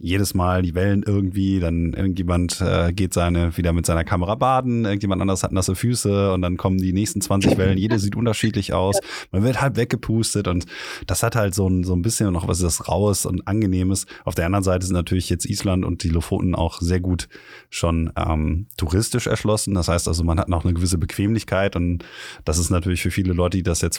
jedes Mal die Wellen irgendwie, dann irgendjemand äh, geht seine wieder mit seiner Kamera baden, irgendjemand anderes hat nasse Füße und dann kommen die nächsten 20 Wellen, jede sieht unterschiedlich aus. Man wird halt weggepustet und das hat halt so ein, so ein bisschen noch was das Raues und Angenehmes. Auf der anderen Seite sind natürlich jetzt Island und die Lofoten auch sehr gut schon ähm, touristisch erschlossen. Das heißt also, man hat noch eine gewisse Bequemlichkeit und das ist natürlich für viele Leute, die das jetzt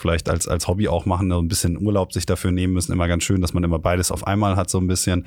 vielleicht als, als Hobby auch machen, ein bisschen Urlaub sich dafür nehmen müssen, immer ganz schön, dass man immer beides auf einmal hat, so ein bisschen.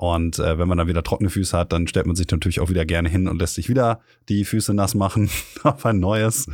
Und äh, wenn man dann wieder trockene Füße hat, dann stellt man sich natürlich auch wieder gerne hin und lässt sich wieder die Füße nass machen auf ein neues.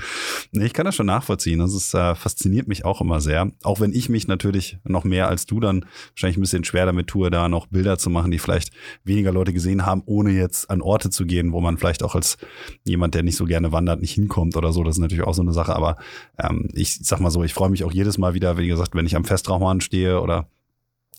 Ich kann das schon nachvollziehen. Das ist, äh, fasziniert mich auch immer sehr. Auch wenn ich mich natürlich noch mehr als du dann wahrscheinlich ein bisschen schwer damit tue, da noch Bilder zu machen, die vielleicht weniger Leute gesehen haben, ohne jetzt an Orte zu gehen, wo man vielleicht auch als jemand, der nicht so gerne wandert, nicht hinkommt oder so. Das ist natürlich auch so eine Sache. Aber ähm, ich sag mal so, ich freue mich auch jedes Mal wieder, wie gesagt, wenn ich am Festrauchmann stehe oder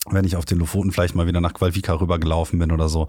wenn ich auf den Lofoten vielleicht mal wieder nach Qualvika rübergelaufen bin oder so.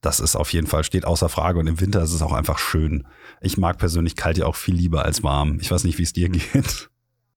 Das ist auf jeden Fall, steht außer Frage. Und im Winter ist es auch einfach schön. Ich mag persönlich kalt ja auch viel lieber als warm. Ich weiß nicht, wie es dir geht.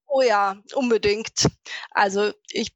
Oh ja, unbedingt. Also ich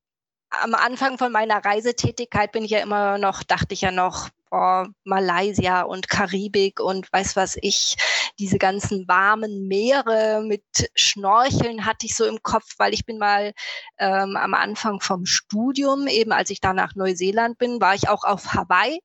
am Anfang von meiner Reisetätigkeit bin ich ja immer noch, dachte ich ja noch, oh, Malaysia und Karibik und weiß was ich, diese ganzen warmen Meere mit Schnorcheln hatte ich so im Kopf, weil ich bin mal ähm, am Anfang vom Studium, eben als ich da nach Neuseeland bin, war ich auch auf Hawaii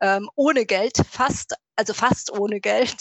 ähm, ohne Geld, fast, also fast ohne Geld.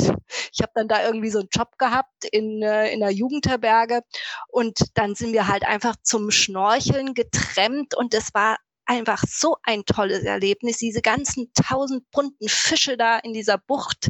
Ich habe dann da irgendwie so einen Job gehabt in, äh, in der Jugendherberge und dann sind wir halt einfach zum Schnorcheln getrennt und es war einfach so ein tolles Erlebnis, diese ganzen tausend bunten Fische da in dieser Bucht.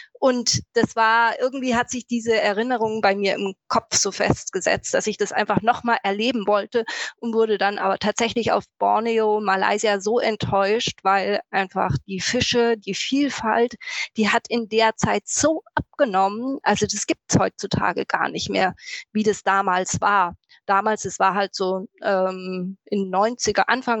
Und das war, irgendwie hat sich diese Erinnerung bei mir im Kopf so festgesetzt, dass ich das einfach nochmal erleben wollte und wurde dann aber tatsächlich auf Borneo, Malaysia so enttäuscht, weil einfach die Fische, die Vielfalt, die hat in der Zeit so abgenommen. Also das gibt's heutzutage gar nicht mehr, wie das damals war damals, es war halt so ähm, in 90er, Anfang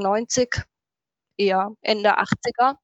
90, eher Ende 80er.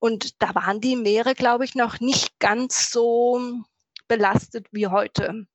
Und da waren die Meere, glaube ich, noch nicht ganz so belastet wie heute.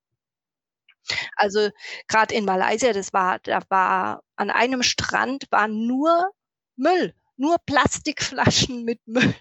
Also gerade in Malaysia, das war, da war an einem Strand war nur Müll, nur Plastikflaschen mit Müll.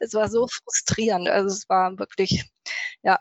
Es war so frustrierend. Also es war wirklich, ja.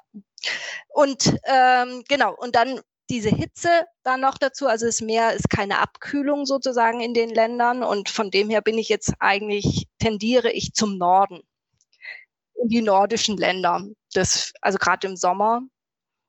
Und ähm, genau, und dann diese Hitze dann noch dazu. Also das Meer ist keine Abkühlung sozusagen in den Ländern und von dem her bin ich jetzt eigentlich, tendiere ich zum Norden, in die nordischen Länder. Das, also gerade im Sommer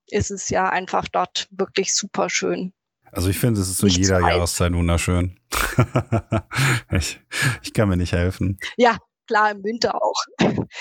ist es ja einfach dort wirklich super schön. Also ich finde, es ist zu so jeder Jahreszeit wunderschön. ich, ich kann mir nicht helfen. Ja, klar, im Winter auch.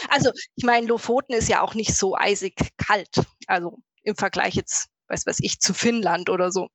Also ich meine, Lofoten ist ja auch nicht so eisig kalt. Also im Vergleich jetzt weiß was ich, zu Finnland oder so.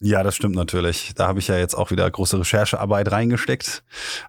Ja, das stimmt natürlich. Da habe ich ja jetzt auch wieder große Recherchearbeit reingesteckt.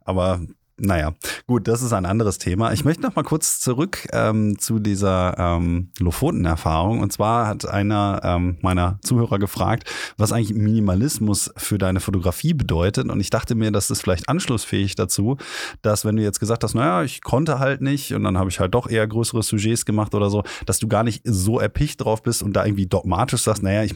Aber naja, gut, das ist ein anderes Thema. Ich möchte noch mal kurz zurück ähm, zu dieser ähm, Lofoten-Erfahrung. Und zwar hat einer ähm, meiner Zuhörer gefragt, was eigentlich Minimalismus für deine Fotografie bedeutet. Und ich dachte mir, das ist vielleicht anschlussfähig dazu, dass wenn du jetzt gesagt hast, naja, ich konnte halt nicht und dann habe ich halt doch eher größere Sujets gemacht oder so, dass du gar nicht so erpicht drauf bist und da irgendwie dogmatisch sagst, naja, ich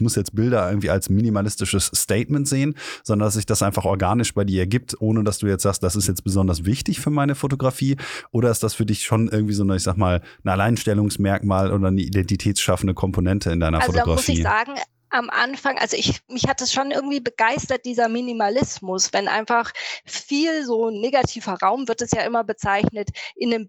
muss jetzt Bilder irgendwie als minimalistisches Statement sehen, sondern dass sich das einfach organisch bei dir ergibt, ohne dass du jetzt sagst, das ist jetzt besonders wichtig wichtig für meine Fotografie? Oder ist das für dich schon irgendwie so eine, ich sag mal, ein Alleinstellungsmerkmal oder eine identitätsschaffende Komponente in deiner also Fotografie? Da muss ich sagen, am Anfang, also ich, mich hat es schon irgendwie begeistert, dieser Minimalismus, wenn einfach viel so negativer Raum, wird es ja immer bezeichnet, in einem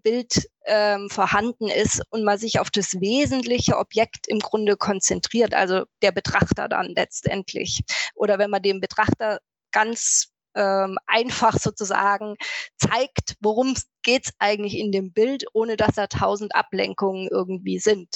Bild ähm, vorhanden ist und man sich auf das wesentliche Objekt im Grunde konzentriert, also der Betrachter dann letztendlich. Oder wenn man dem Betrachter ganz ähm, einfach sozusagen zeigt, worum geht es eigentlich in dem Bild, ohne dass da tausend Ablenkungen irgendwie sind.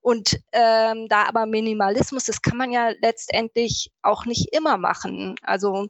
Und ähm, da aber Minimalismus, das kann man ja letztendlich auch nicht immer machen. Also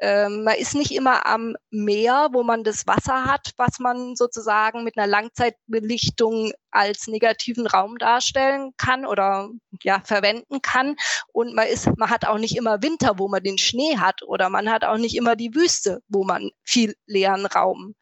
ähm, man ist nicht immer am Meer, wo man das Wasser hat, was man sozusagen mit einer Langzeitbelichtung als negativen Raum darstellen kann oder ja verwenden kann. Und man ist, man hat auch nicht immer Winter, wo man den Schnee hat, oder man hat auch nicht immer die Wüste, wo man viel leeren Raum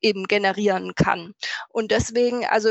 eben generieren kann. Und deswegen, also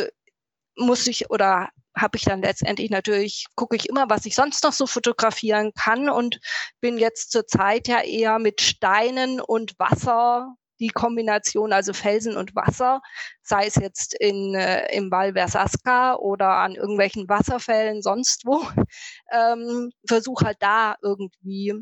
muss ich oder habe ich dann letztendlich natürlich, gucke ich immer, was ich sonst noch so fotografieren kann und bin jetzt zur Zeit ja eher mit Steinen und Wasser die Kombination, also Felsen und Wasser, sei es jetzt in, äh, im Val Versasca oder an irgendwelchen Wasserfällen sonst wo, ähm, versuche halt da irgendwie,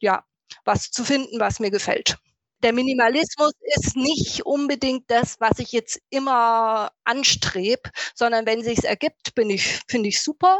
ja, was zu finden, was mir gefällt. Der Minimalismus ist nicht unbedingt das, was ich jetzt immer anstrebe, sondern wenn sich's ergibt, ich, finde ich super.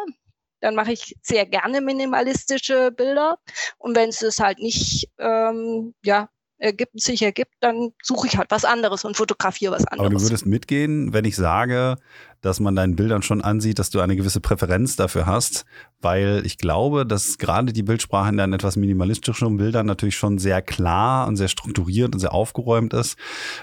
Dann mache ich sehr gerne minimalistische Bilder. Und wenn es es halt nicht, ähm, ja, ergibt, sich ergibt, dann suche ich halt was anderes und fotografiere was anderes. Aber du würdest mitgehen, wenn ich sage, dass man deinen Bildern schon ansieht, dass du eine gewisse Präferenz dafür hast, weil ich glaube, dass gerade die Bildsprache in deinen etwas minimalistischen Bildern natürlich schon sehr klar und sehr strukturiert und sehr aufgeräumt ist.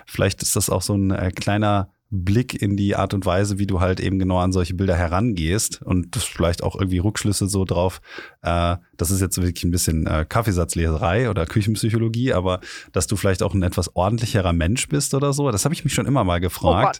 Vielleicht ist das auch so ein äh, kleiner Blick in die Art und Weise, wie du halt eben genau an solche Bilder herangehst und vielleicht auch irgendwie Rückschlüsse so drauf. Äh, das ist jetzt wirklich ein bisschen äh, Kaffeesatzleserei oder Küchenpsychologie, aber dass du vielleicht auch ein etwas ordentlicherer Mensch bist oder so, das habe ich mich schon immer mal gefragt.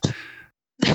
Oh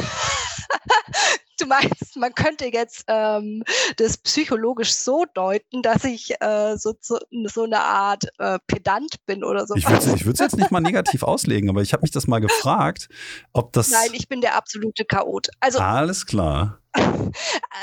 du meinst, man könnte jetzt ähm, das psychologisch so deuten, dass ich äh, so, so, so eine Art äh, Pedant bin oder so. Ich würde es jetzt nicht mal negativ auslegen, aber ich habe mich das mal gefragt, ob das. Nein, ich bin der absolute Chaot. Also, Alles klar.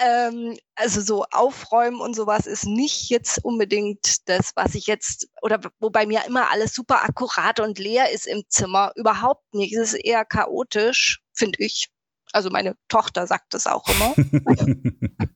ähm, also so aufräumen und sowas ist nicht jetzt unbedingt das, was ich jetzt, oder wobei mir immer alles super akkurat und leer ist im Zimmer. Überhaupt nicht. Es ist eher chaotisch, finde ich. Also meine Tochter sagt das auch immer.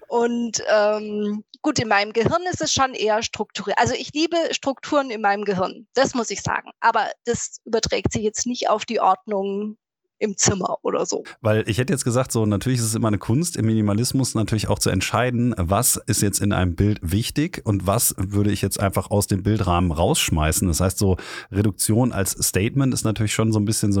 und ähm, gut, in meinem Gehirn ist es schon eher strukturiert. Also ich liebe Strukturen in meinem Gehirn, das muss ich sagen. Aber das überträgt sich jetzt nicht auf die Ordnung im Zimmer oder so. Weil ich hätte jetzt gesagt, so natürlich ist es immer eine Kunst im Minimalismus natürlich auch zu entscheiden, was ist jetzt in einem Bild wichtig und was würde ich jetzt einfach aus dem Bildrahmen rausschmeißen. Das heißt, so Reduktion als Statement ist natürlich schon so ein bisschen so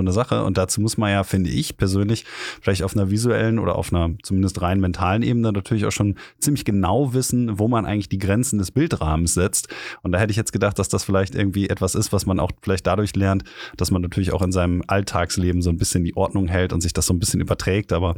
eine Sache und dazu muss man ja, finde ich persönlich, vielleicht auf einer visuellen oder auf einer zumindest rein mentalen Ebene natürlich auch schon ziemlich genau wissen, wo man eigentlich die Grenzen des Bildrahmens setzt. Und da hätte ich jetzt gedacht, dass das vielleicht irgendwie etwas ist, was man auch vielleicht dadurch lernt, dass man natürlich auch in seinem Alltagsleben so ein bisschen die Ordnung hält und sich das so ein bisschen überträgt. Aber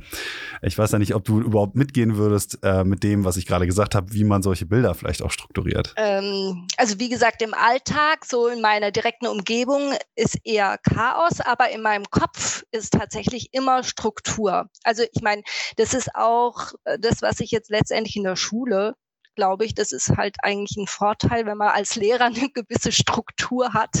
ich weiß ja nicht, ob du überhaupt mitgehen würdest äh, mit dem, was ich gerade gesagt habe, wie man solche Bilder vielleicht auch strukturiert. Ähm, also wie gesagt, im Alltag, so in meiner direkten Umgebung ist eher Chaos, aber in meinem Kopf ist tatsächlich immer Struktur. Also ich meine, das ist auch äh, das, was ich jetzt letztendlich in der Schule glaube ich, das ist halt eigentlich ein Vorteil, wenn man als Lehrer eine gewisse Struktur hat.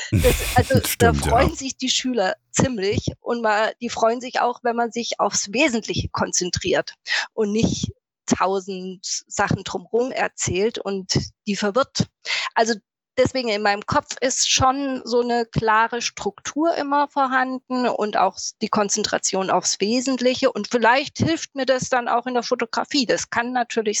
Das, also Stimmt, da freuen ja. sich die Schüler ziemlich und man, die freuen sich auch, wenn man sich aufs Wesentliche konzentriert und nicht tausend Sachen drumherum erzählt und die verwirrt. Also deswegen in meinem Kopf ist schon so eine klare Struktur immer vorhanden und auch die Konzentration aufs Wesentliche. Und vielleicht hilft mir das dann auch in der Fotografie. Das kann natürlich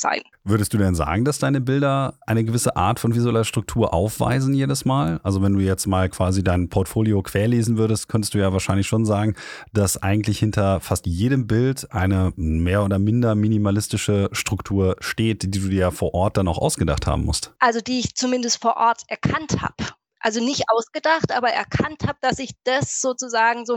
sein. Würdest du denn sagen, dass deine Bilder eine gewisse Art von visueller Struktur aufweisen jedes Mal? Also wenn du jetzt mal quasi dein Portfolio querlesen würdest, könntest du ja wahrscheinlich schon sagen, dass eigentlich hinter fast jedem Bild eine mehr oder minder minimalistische Struktur steht, die du dir ja vor Ort dann auch ausgedacht haben musst. Also die ich zumindest vor Ort erkannt habe. Also nicht ausgedacht, aber erkannt habe, dass ich das sozusagen so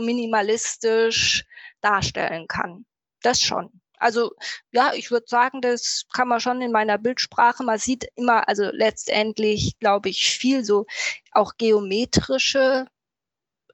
minimalistisch darstellen kann. Das schon. Also ja, ich würde sagen, das kann man schon in meiner Bildsprache. Man sieht immer, also letztendlich, glaube ich, viel so auch geometrische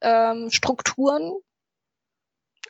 ähm, Strukturen.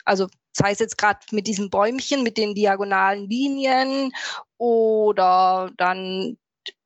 Also sei es jetzt gerade mit diesem Bäumchen, mit den diagonalen Linien oder dann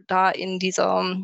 da in dieser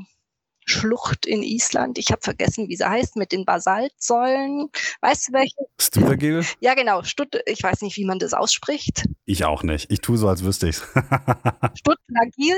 Schlucht in Island. Ich habe vergessen, wie sie heißt, mit den Basaltsäulen. Weißt du welche? Stuttergil? Ja, genau. Stutt ich weiß nicht, wie man das ausspricht. Ich auch nicht. Ich tue so, als wüsste ich es. Stuttergil.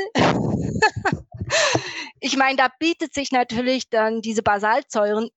ich meine, da bietet sich natürlich dann diese Basaltsäulen,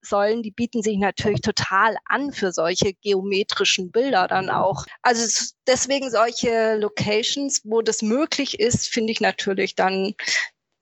die bieten sich natürlich total an für solche geometrischen Bilder dann auch. Also deswegen solche Locations, wo das möglich ist, finde ich natürlich dann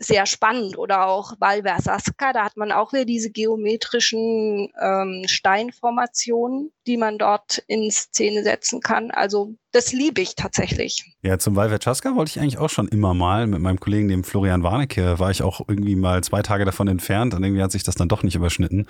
sehr spannend. Oder auch Valversaska, da hat man auch wieder diese geometrischen ähm, Steinformationen, die man dort in Szene setzen kann. Also das liebe ich tatsächlich. Ja, zum Valverchaska wollte ich eigentlich auch schon immer mal. Mit meinem Kollegen, dem Florian Warnecke, war ich auch irgendwie mal zwei Tage davon entfernt und irgendwie hat sich das dann doch nicht überschnitten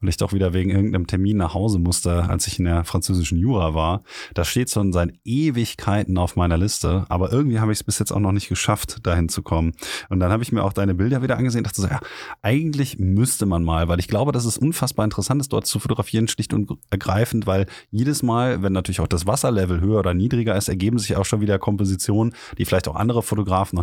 und ich doch wieder wegen irgendeinem Termin nach Hause musste, als ich in der französischen Jura war. Das steht schon seit Ewigkeiten auf meiner Liste, aber irgendwie habe ich es bis jetzt auch noch nicht geschafft, dahin zu kommen. Und dann habe ich mir auch deine Bilder wieder angesehen und dachte so, ja, eigentlich müsste man mal, weil ich glaube, dass es unfassbar interessant ist, dort zu fotografieren, schlicht und ergreifend, weil jedes Mal, wenn natürlich auch das Wasserlevel höher oder niedriger ist, ergeben sich auch schon wieder Kompositionen, die vielleicht auch andere Fotografen noch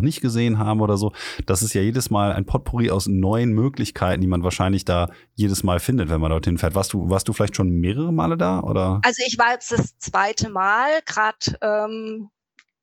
nicht gesehen haben oder so. Das ist ja jedes Mal ein Potpourri aus neuen Möglichkeiten, die man wahrscheinlich da jedes Mal findet, wenn man dorthin fährt. Warst du, warst du vielleicht schon mehrere Male da? Oder? Also ich war jetzt das zweite Mal, gerade ähm,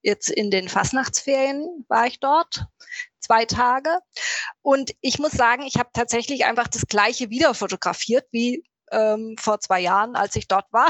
jetzt in den Fastnachtsferien war ich dort, zwei Tage. Und ich muss sagen, ich habe tatsächlich einfach das gleiche wieder fotografiert wie ähm, vor zwei Jahren, als ich dort war.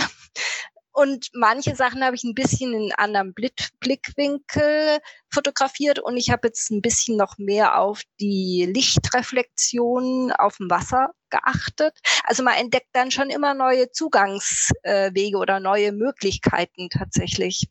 Und manche Sachen habe ich ein bisschen in anderem Blick Blickwinkel fotografiert und ich habe jetzt ein bisschen noch mehr auf die Lichtreflexion auf dem Wasser geachtet. Also man entdeckt dann schon immer neue Zugangswege oder neue Möglichkeiten tatsächlich,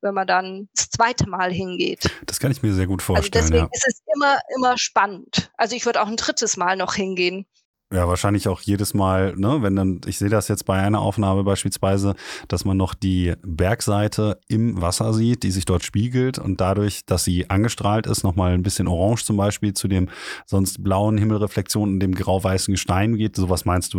wenn man dann das zweite Mal hingeht. Das kann ich mir sehr gut vorstellen. Also deswegen ja. ist es immer, immer spannend. Also ich würde auch ein drittes Mal noch hingehen. Ja, wahrscheinlich auch jedes Mal, ne, wenn dann, ich sehe das jetzt bei einer Aufnahme beispielsweise, dass man noch die Bergseite im Wasser sieht, die sich dort spiegelt und dadurch, dass sie angestrahlt ist, nochmal ein bisschen orange zum Beispiel zu dem sonst blauen Himmelreflexion und dem grau-weißen Gestein geht. Sowas meinst du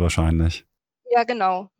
wahrscheinlich. Ja, genau.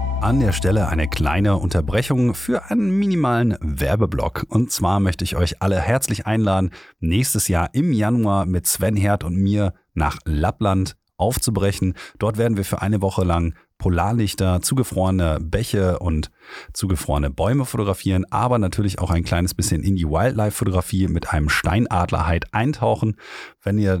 An der Stelle eine kleine Unterbrechung für einen minimalen Werbeblock. Und zwar möchte ich euch alle herzlich einladen, nächstes Jahr im Januar mit Sven Herd und mir nach Lappland aufzubrechen. Dort werden wir für eine Woche lang Polarlichter, zugefrorene Bäche und zugefrorene Bäume fotografieren, aber natürlich auch ein kleines bisschen in die Wildlife-Fotografie mit einem Steinadlerheit eintauchen. Wenn ihr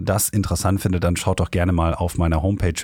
das interessant findet, dann schaut doch gerne mal auf meiner Homepage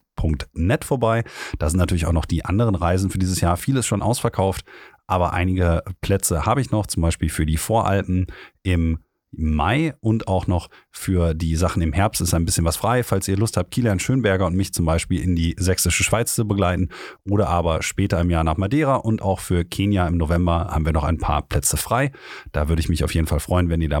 www.nikolasalexanderotto.net vorbei. Da sind natürlich auch noch die anderen Reisen für dieses Jahr. Vieles schon ausverkauft, aber einige Plätze habe ich noch, zum Beispiel für die Voralpen im Mai und auch noch für die Sachen im Herbst ist ein bisschen was frei. Falls ihr Lust habt, Kilian Schönberger und mich zum Beispiel in die sächsische Schweiz zu begleiten oder aber später im Jahr nach Madeira und auch für Kenia im November haben wir noch ein paar Plätze frei. Da würde ich mich auf jeden Fall freuen, wenn ihr da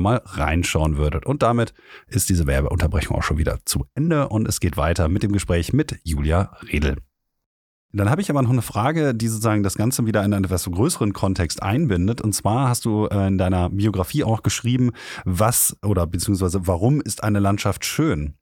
mal reinschauen würdet. Und damit ist diese Werbeunterbrechung auch schon wieder zu Ende und es geht weiter mit dem Gespräch mit Julia Redl. Dann habe ich aber noch eine Frage, die sozusagen das Ganze wieder in einen etwas größeren Kontext einbindet. Und zwar hast du äh, in deiner Biografie auch geschrieben, was oder beziehungsweise warum ist eine Landschaft schön?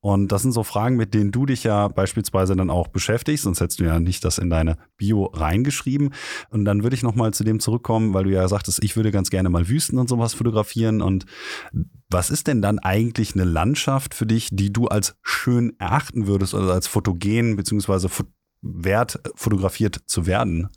Und das sind so Fragen, mit denen du dich ja beispielsweise dann auch beschäftigst, sonst hättest du ja nicht das in deine Bio reingeschrieben. Und dann würde ich nochmal zu dem zurückkommen, weil du ja sagtest, ich würde ganz gerne mal Wüsten und sowas fotografieren. Und was ist denn dann eigentlich eine Landschaft für dich, die du als schön erachten würdest oder als fotogen beziehungsweise wert, fotografiert zu werden?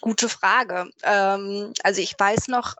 Gute Frage. Ähm, also ich weiß noch,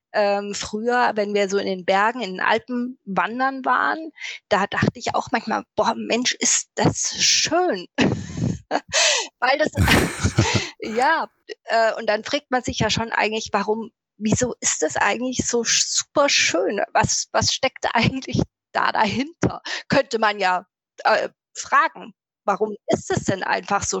ähm, früher, wenn wir so in den Bergen, in den Alpen wandern waren, da dachte ich auch manchmal, boah, Mensch, ist das schön. Weil das, ja, äh, und dann fragt man sich ja schon eigentlich, warum, wieso ist das eigentlich so super schön? Was, was steckt eigentlich da dahinter? Könnte man ja äh, fragen warum ist es denn einfach so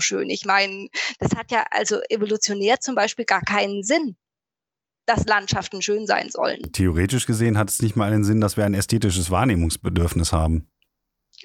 schön? Ich meine, das hat ja also evolutionär zum Beispiel gar keinen Sinn, dass Landschaften schön sein sollen. Theoretisch gesehen hat es nicht mal einen Sinn, dass wir ein ästhetisches Wahrnehmungsbedürfnis haben.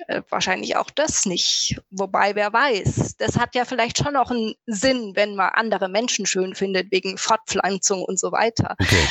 Äh, wahrscheinlich auch das nicht. Wobei, wer weiß. Das hat ja vielleicht schon noch einen Sinn, wenn man andere Menschen schön findet, wegen Fortpflanzung und so weiter. Okay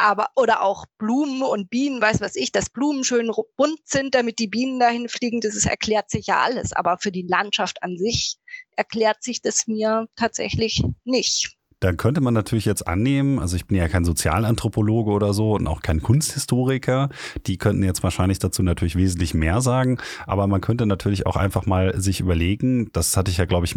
aber oder auch Blumen und Bienen, weiß was ich, dass Blumen schön bunt sind, damit die Bienen dahin fliegen, das ist, erklärt sich ja alles. Aber für die Landschaft an sich erklärt sich das mir tatsächlich nicht. Dann könnte man natürlich jetzt annehmen, also ich bin ja kein Sozialanthropologe oder so und auch kein Kunsthistoriker, die könnten jetzt wahrscheinlich dazu natürlich wesentlich mehr sagen, aber man könnte natürlich auch einfach mal sich überlegen, das hatte ich ja glaube ich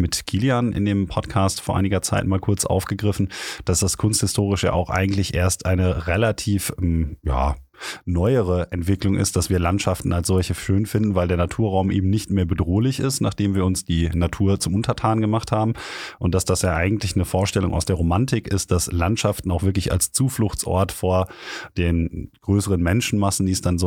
mit Kilian in dem Podcast vor einiger Zeit mal kurz aufgegriffen, dass das Kunsthistorische auch eigentlich erst eine relativ, ähm, ja, neuere Entwicklung ist, dass wir Landschaften als solche schön finden, weil der Naturraum eben nicht mehr bedrohlich ist, nachdem wir uns die Natur zum Untertan gemacht haben. Und dass das ja eigentlich eine Vorstellung aus der Romantik ist, dass Landschaften auch wirklich als Zufluchtsort vor den größeren Menschenmassen, die es dann so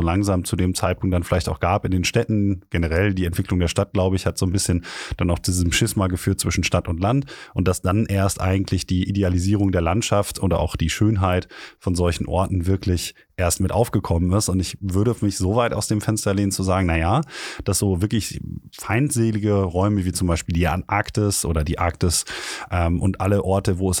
langsam zu dem Zeitpunkt dann vielleicht auch gab in den Städten, generell die Entwicklung der Stadt, glaube ich, hat so ein bisschen dann auch zu diesem Schisma geführt zwischen Stadt und Land und dass dann erst eigentlich die Idealisierung der Landschaft oder auch die Schönheit von solchen Orten wirklich erst mit aufgekommen ist. Und ich würde mich so weit aus dem Fenster lehnen zu sagen, naja, dass so wirklich feindselige Räume wie zum Beispiel die Antarktis oder die Arktis ähm, und alle Orte, wo es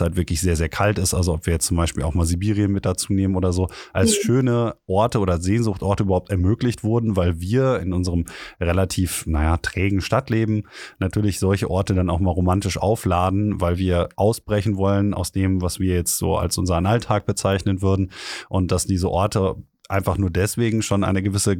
halt wirklich sehr, sehr kalt ist, also ob wir jetzt zum Beispiel auch mal Sibirien mit dazu nehmen oder so, als mhm. schöne Orte oder Sehnsuchtorte überhaupt ermöglicht wurden, weil wir in unserem relativ, naja, trägen Stadtleben natürlich solche Orte dann auch mal romantisch aufladen, weil wir ausbrechen wollen aus dem, was wir jetzt so als unseren Alltag bezeichnen würden und dass diese Orte Orte einfach nur deswegen schon eine gewisse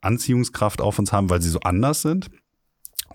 Anziehungskraft auf uns haben, weil sie so anders sind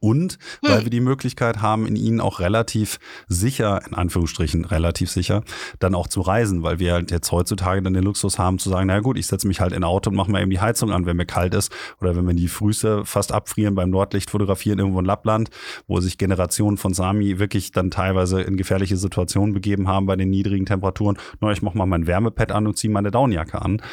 und weil wir die Möglichkeit haben, in ihnen auch relativ sicher, in Anführungsstrichen relativ sicher, dann auch zu reisen, weil wir halt jetzt heutzutage dann den Luxus haben zu sagen, na gut, ich setze mich halt in ein Auto und mache mal eben die Heizung an, wenn mir kalt ist oder wenn wir die Füße fast abfrieren beim Nordlicht fotografieren irgendwo in Lappland, wo sich Generationen von Sami wirklich dann teilweise in gefährliche Situationen begeben haben bei den niedrigen Temperaturen. Na, ich mache mal mein Wärmepad an und ziehe meine Downjacke an.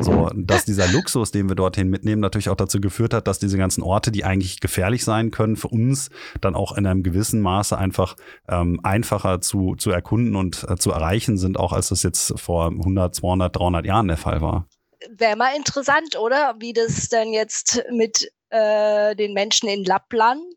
So, dass dieser Luxus, den wir dorthin mitnehmen, natürlich auch dazu geführt hat, dass diese ganzen Orte, die eigentlich gefährlich sein können, für uns dann auch in einem gewissen Maße einfach ähm, einfacher zu, zu erkunden und äh, zu erreichen sind, auch als das jetzt vor 100, 200, 300 Jahren der Fall war. Wäre mal interessant, oder? Wie das denn jetzt mit äh, den Menschen in Lappland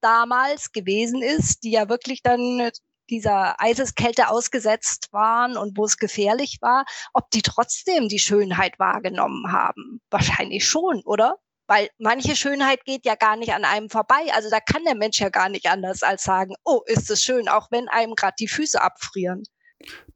damals gewesen ist, die ja wirklich dann dieser Eiseskälte ausgesetzt waren und wo es gefährlich war, ob die trotzdem die Schönheit wahrgenommen haben. Wahrscheinlich schon, oder? Weil manche Schönheit geht ja gar nicht an einem vorbei. Also da kann der Mensch ja gar nicht anders als sagen, oh, ist es schön, auch wenn einem gerade die Füße abfrieren.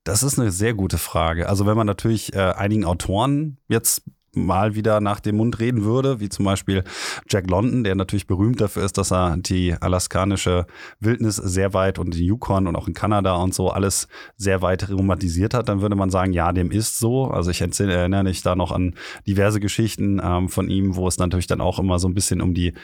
Das ist eine sehr gute Frage. Also wenn man natürlich äh, einigen Autoren jetzt mal wieder nach dem Mund reden würde, wie zum Beispiel Jack London, der natürlich berühmt dafür ist, dass er die alaskanische Wildnis sehr weit und die Yukon und auch in Kanada und so alles sehr weit romantisiert hat, dann würde man sagen, ja, dem ist so. Also ich erinnere mich da noch an diverse Geschichten ähm, von ihm, wo es natürlich dann auch immer so ein bisschen um die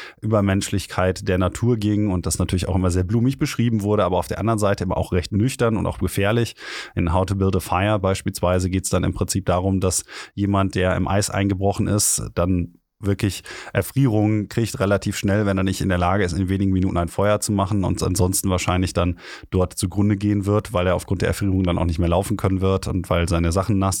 Übermenschlichkeit der Natur ging und das natürlich auch immer sehr blumig beschrieben wurde, aber auf der anderen Seite immer auch recht nüchtern und auch gefährlich. In How to Build a Fire beispielsweise geht es dann im Prinzip darum, dass jemand, der im Eis Eis eingebrochen ist, dann wirklich Erfrierungen kriegt relativ schnell, wenn er nicht in der Lage ist, in wenigen Minuten ein Feuer zu machen und ansonsten wahrscheinlich dann dort zugrunde gehen wird, weil er aufgrund der Erfrierung dann auch nicht mehr laufen können wird und weil seine Sachen nass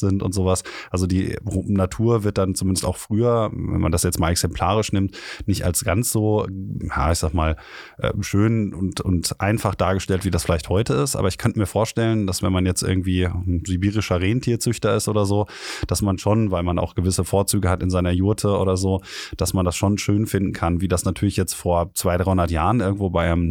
sind und sowas. Also die Natur wird dann zumindest auch früher, wenn man das jetzt mal exemplarisch nimmt, nicht als ganz so, ja, ich sag mal, äh, schön und, und einfach dargestellt, wie das vielleicht heute ist. Aber ich könnte mir vorstellen, dass wenn man jetzt irgendwie ein sibirischer Rentierzüchter ist oder so, dass man schon, weil man auch gewisse Vorzüge hat in seiner Jurte oder so, dass man das schon schön finden kann. Wie das natürlich jetzt vor 200, 300 Jahren irgendwo bei einem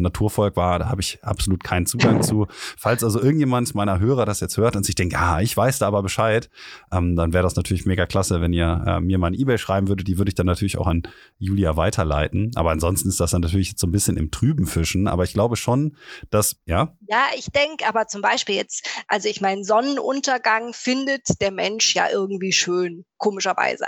Naturvolk war, da habe ich absolut keinen Zugang zu. Falls also irgendjemand meiner Hörer das jetzt hört und sich denkt, ah, ich weiß da aber Bescheid, ähm, dann wäre das natürlich mega klasse, wenn ihr äh, mir mal ein E-Mail schreiben würdet. Die würde ich dann natürlich auch an Julia weiterleiten. Aber ansonsten ist das dann natürlich jetzt so ein bisschen im Trüben fischen. Aber ich glaube schon, dass, ja. Ja, ich denke aber zum Beispiel jetzt, also ich meine, Sonnenuntergang findet der Mensch ja irgendwie schön, komischerweise.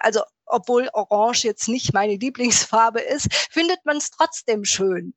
Also obwohl Orange jetzt nicht meine Lieblingsfarbe ist, findet man es trotzdem schön.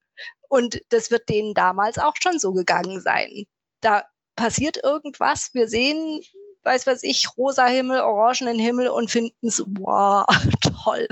Und das wird denen damals auch schon so gegangen sein. Da passiert irgendwas, wir sehen, weiß was ich, rosa Himmel, orangenen Himmel und finden es, wow, toll.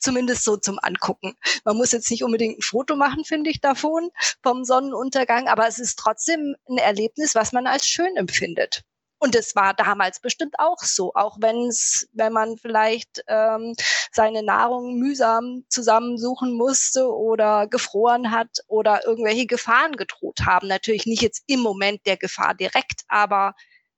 Zumindest so zum Angucken. Man muss jetzt nicht unbedingt ein Foto machen, finde ich, davon, vom Sonnenuntergang, aber es ist trotzdem ein Erlebnis, was man als schön empfindet. Und es war damals bestimmt auch so, auch wenn es, wenn man vielleicht ähm, seine Nahrung mühsam zusammensuchen musste oder gefroren hat oder irgendwelche Gefahren gedroht haben. Natürlich nicht jetzt im Moment der Gefahr direkt, aber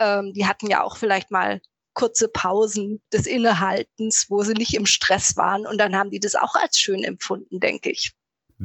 ähm, die hatten ja auch vielleicht mal kurze Pausen des Innehaltens, wo sie nicht im Stress waren. Und dann haben die das auch als schön empfunden, denke ich.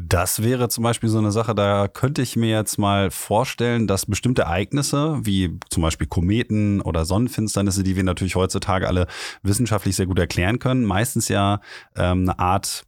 Das wäre zum Beispiel so eine Sache, da könnte ich mir jetzt mal vorstellen, dass bestimmte Ereignisse, wie zum Beispiel Kometen oder Sonnenfinsternisse, die wir natürlich heutzutage alle wissenschaftlich sehr gut erklären können, meistens ja ähm, eine Art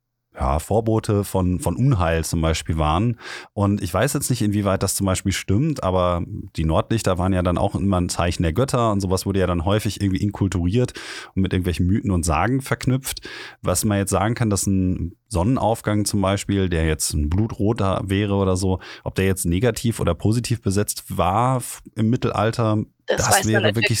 ja, Vorbote von, von Unheil zum Beispiel waren. Und ich weiß jetzt nicht, inwieweit das zum Beispiel stimmt, aber die Nordlichter waren ja dann auch immer ein Zeichen der Götter und sowas wurde ja dann häufig irgendwie inkulturiert und mit irgendwelchen Mythen und Sagen verknüpft. Was man jetzt sagen kann, dass ein Sonnenaufgang zum Beispiel, der jetzt ein blutroter wäre oder so, ob der jetzt negativ oder positiv besetzt war im Mittelalter, Das, das wäre wirklich,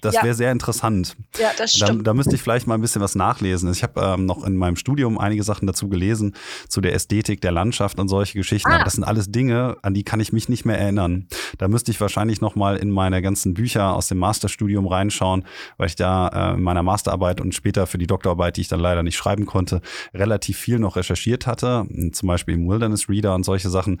das ja. wäre sehr interessant. Ja, das stimmt. Da, da, müsste ich vielleicht mal ein bisschen was nachlesen. Ich habe ähm, noch in meinem Studium einige Sachen dazu gelesen, zu der Ästhetik der Landschaft und solche Geschichten. Ah. Aber das sind alles Dinge, an die kann ich mich nicht mehr erinnern. Da müsste ich wahrscheinlich noch mal in meine ganzen Bücher aus dem Masterstudium reinschauen, weil ich da äh, in meiner Masterarbeit und später für die Doktorarbeit, die ich dann leider nicht schreiben konnte, relativ viel noch recherchiert hatte. Zum Beispiel im Wilderness Reader und solche Sachen.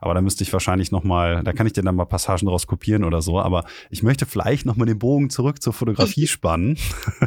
Aber da müsste ich wahrscheinlich noch mal, da kann ich dir dann mal Passagen draus kopieren oder so. Aber ich möchte vielleicht nochmal den Bogen zurück zur Fotografie spannen,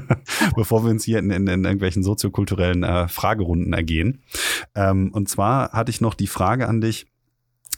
bevor wir uns hier in, in, in irgendwelchen soziokulturellen äh, Fragerunden ergehen. Ähm, und zwar hatte ich noch die Frage an dich,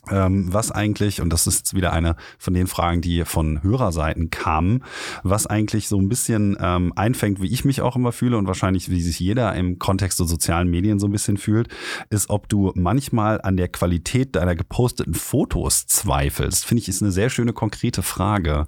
ähm, was eigentlich, und das ist jetzt wieder eine von den Fragen, die von Hörerseiten kamen, was eigentlich so ein bisschen ähm, einfängt, wie ich mich auch immer fühle und wahrscheinlich wie sich jeder im Kontext der sozialen Medien so ein bisschen fühlt, ist, ob du manchmal an der Qualität deiner geposteten Fotos zweifelst. Finde ich, ist eine sehr schöne, konkrete Frage.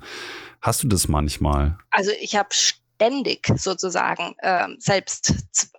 Hast du das manchmal? Also ich habe ständig sozusagen äh, selbst,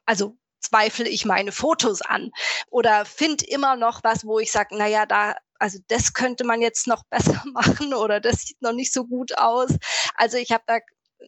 also zweifle ich meine Fotos an oder finde immer noch was, wo ich sage, naja, da also das könnte man jetzt noch besser machen oder das sieht noch nicht so gut aus. Also ich habe da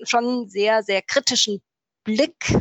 schon einen sehr, sehr kritischen Blick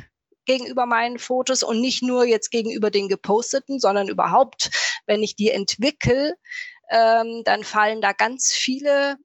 gegenüber meinen Fotos und nicht nur jetzt gegenüber den geposteten, sondern überhaupt, wenn ich die entwickle, ähm, dann fallen da ganz viele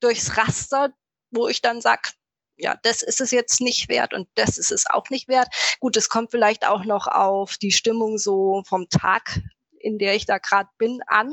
durchs Raster, wo ich dann sage, ja, das ist es jetzt nicht wert und das ist es auch nicht wert. Gut, es kommt vielleicht auch noch auf die Stimmung so vom Tag in der ich da gerade bin, an,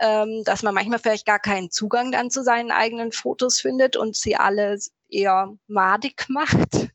ähm, dass man manchmal vielleicht gar keinen Zugang dann zu seinen eigenen Fotos findet und sie alle eher madig macht.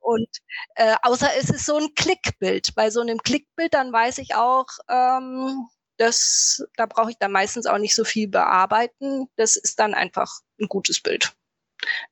Und äh, außer es ist so ein Klickbild. Bei so einem Klickbild, dann weiß ich auch, ähm, das, da brauche ich dann meistens auch nicht so viel bearbeiten. Das ist dann einfach ein gutes Bild.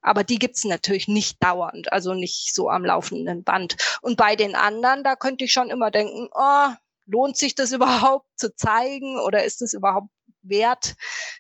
Aber die gibt's natürlich nicht dauernd, also nicht so am laufenden Band. Und bei den anderen, da könnte ich schon immer denken, oh, lohnt sich das überhaupt zu zeigen oder ist es überhaupt wert,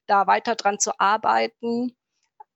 da weiter dran zu arbeiten?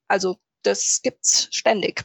Also das gibt's ständig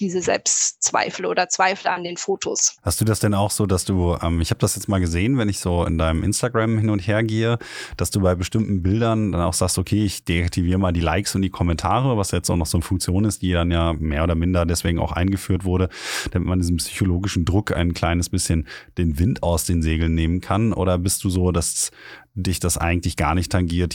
diese Selbstzweifel oder Zweifel an den Fotos. Hast du das denn auch so, dass du, ähm, ich habe das jetzt mal gesehen, wenn ich so in deinem Instagram hin und her gehe, dass du bei bestimmten Bildern dann auch sagst, okay, ich deaktiviere mal die Likes und die Kommentare, was jetzt auch noch so eine Funktion ist, die dann ja mehr oder minder deswegen auch eingeführt wurde, damit man diesem psychologischen Druck ein kleines bisschen den Wind aus den Segeln nehmen kann? Oder bist du so, dass dich das eigentlich gar nicht tangiert,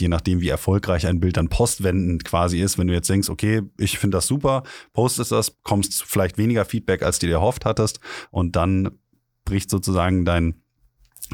je nachdem, wie erfolgreich ein Bild dann postwendend quasi ist. Wenn du jetzt denkst, okay, ich finde das super, postest das, kommst vielleicht weniger Feedback, als du dir erhofft hattest und dann bricht sozusagen dein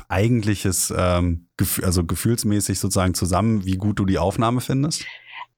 eigentliches, ähm, also gefühlsmäßig sozusagen zusammen, wie gut du die Aufnahme findest?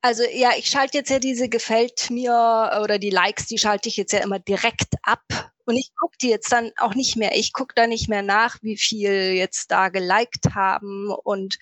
Also ja, ich schalte jetzt ja diese gefällt mir oder die Likes, die schalte ich jetzt ja immer direkt ab und ich gucke die jetzt dann auch nicht mehr. Ich gucke da nicht mehr nach, wie viel jetzt da geliked haben. Und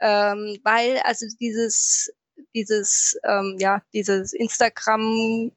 ähm, weil also dieses, dieses, ähm, ja, dieses Instagram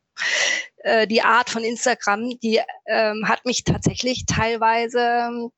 äh, die Art von Instagram, die ähm, hat mich tatsächlich teilweise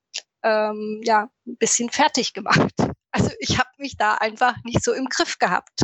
ähm, ja ein bisschen fertig gemacht. Also ich habe mich da einfach nicht so im Griff gehabt.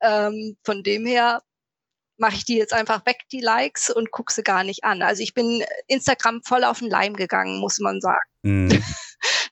Ähm, von dem her mache ich die jetzt einfach weg, die Likes, und gucke sie gar nicht an. Also ich bin Instagram voll auf den Leim gegangen, muss man sagen. Mm.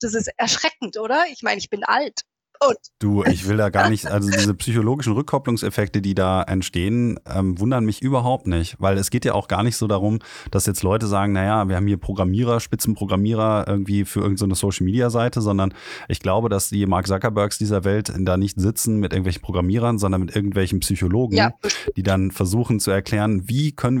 Das ist erschreckend, oder? Ich meine, ich bin alt. Und du, ich will da gar nicht, also diese psychologischen Rückkopplungseffekte, die da entstehen, ähm, wundern mich überhaupt nicht, weil es geht ja auch gar nicht so darum, dass jetzt Leute sagen, naja, wir haben hier Programmierer, Spitzenprogrammierer irgendwie für irgendeine so Social-Media-Seite, sondern ich glaube, dass die Mark Zuckerbergs dieser Welt da nicht sitzen mit irgendwelchen Programmierern, sondern mit irgendwelchen Psychologen, ja. die dann versuchen zu erklären, wie können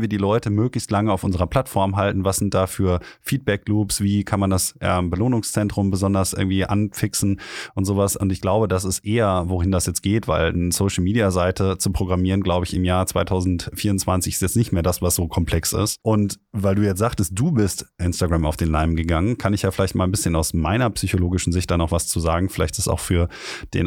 wir die Leute möglichst lange auf unserer Plattform halten, was sind da für Feedback-Loops, wie kann man das äh, Belohnungszentrum besonders irgendwie anfixen und sowas. Und ich glaube, glaube, das ist eher, wohin das jetzt geht, weil eine Social Media Seite zu programmieren, glaube ich, im Jahr 2024 ist jetzt nicht mehr das, was so komplex ist. Und weil du jetzt sagtest, du bist Instagram auf den Leim gegangen, kann ich ja vielleicht mal ein bisschen aus meiner psychologischen Sicht da noch was zu sagen. Vielleicht ist auch für den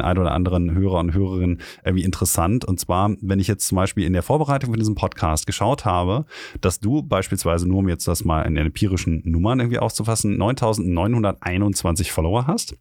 ein oder anderen Hörer und Hörerin irgendwie interessant. Und zwar, wenn ich jetzt zum Beispiel in der Vorbereitung für diesen Podcast geschaut habe, dass du beispielsweise, nur um jetzt das mal in empirischen Nummern irgendwie aufzufassen, 9921 Follower hast.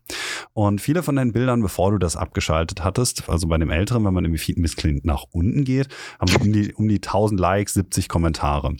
Und viele von deinen Bildern bevor du das abgeschaltet hattest, also bei dem Älteren, wenn man im Feed ein bisschen nach unten geht, haben wir um die, um die 1000 Likes, 70 Kommentare.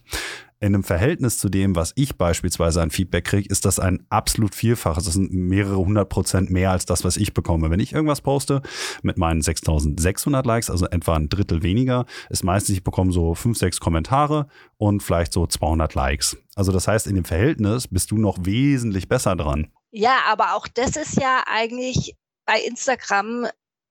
in einem Verhältnis zu dem, was ich beispielsweise an Feedback kriege, ist das ein absolut Vielfaches. Das sind mehrere hundert Prozent mehr als das, was ich bekomme. Wenn ich irgendwas poste mit meinen 6600 Likes, also etwa ein Drittel weniger, ist meistens, ich bekomme so fünf, sechs Kommentare und vielleicht so 200 Likes. Also das heißt, in dem Verhältnis bist du noch wesentlich besser dran. Ja, aber auch das ist ja eigentlich bei Instagram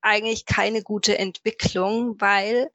eigentlich keine gute Entwicklung, weil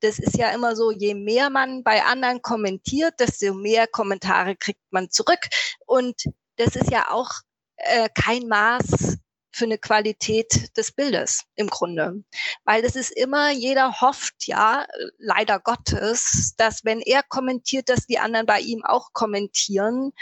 das ist ja immer so, je mehr man bei anderen kommentiert, desto mehr Kommentare kriegt man zurück. Und das ist ja auch äh, kein Maß für eine Qualität des Bildes im Grunde. Weil es ist immer, jeder hofft ja, leider Gottes, dass wenn er kommentiert, dass die anderen bei ihm auch kommentieren.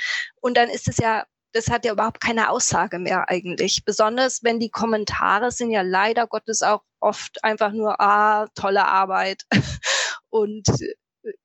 Und dann ist es ja das hat ja überhaupt keine Aussage mehr eigentlich. Besonders wenn die Kommentare sind ja leider Gottes auch oft einfach nur, ah, tolle Arbeit. Und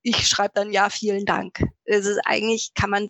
ich schreibe dann, ja, vielen Dank. Es ist eigentlich, kann man,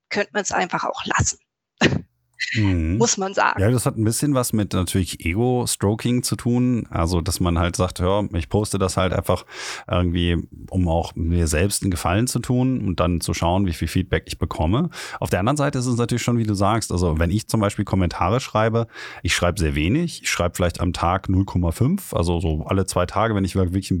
könnte man es einfach auch lassen. Mhm. Muss man sagen. Ja, das hat ein bisschen was mit natürlich Ego-Stroking zu tun. Also, dass man halt sagt, hör, ich poste das halt einfach irgendwie, um auch mir selbst einen Gefallen zu tun und dann zu schauen, wie viel Feedback ich bekomme. Auf der anderen Seite ist es natürlich schon, wie du sagst, also wenn ich zum Beispiel Kommentare schreibe, ich schreibe sehr wenig. Ich schreibe vielleicht am Tag 0,5, also so alle zwei Tage, wenn ich wirklich ein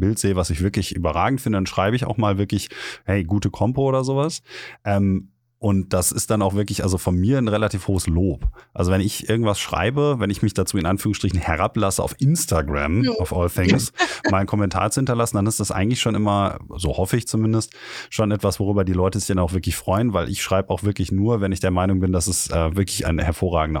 Bild sehe, was ich wirklich überragend finde, dann schreibe ich auch mal wirklich, hey, gute Kompo oder sowas. Ähm, und das ist dann auch wirklich, also von mir ein relativ hohes Lob. Also wenn ich irgendwas schreibe, wenn ich mich dazu in Anführungsstrichen herablasse auf Instagram, mhm. of all things, mal einen Kommentar zu hinterlassen, dann ist das eigentlich schon immer, so hoffe ich zumindest, schon etwas, worüber die Leute sich dann auch wirklich freuen, weil ich schreibe auch wirklich nur, wenn ich der Meinung bin, dass es äh, wirklich eine hervorragende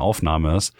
Aufnahme ist.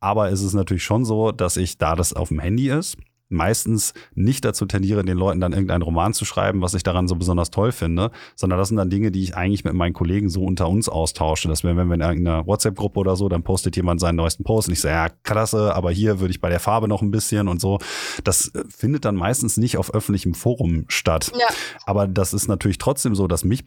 Aber es ist natürlich schon so, dass ich, da das auf dem Handy ist, meistens nicht dazu tendiere, den Leuten dann irgendeinen Roman zu schreiben, was ich daran so besonders toll finde, sondern das sind dann Dinge, die ich eigentlich mit meinen Kollegen so unter uns austausche. Dass wir, wenn wir in irgendeiner WhatsApp-Gruppe oder so, dann postet jemand seinen neuesten Post und ich sage, ja, klasse, aber hier würde ich bei der Farbe noch ein bisschen und so. Das äh, findet dann meistens nicht auf öffentlichem Forum statt. Ja. Aber das ist natürlich trotzdem so, dass mich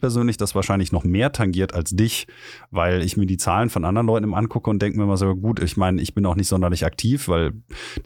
persönlich das wahrscheinlich noch mehr tangiert als dich, weil ich mir die Zahlen von anderen Leuten im angucke und denke mir immer so, gut, ich meine, ich bin auch nicht sonderlich aktiv, weil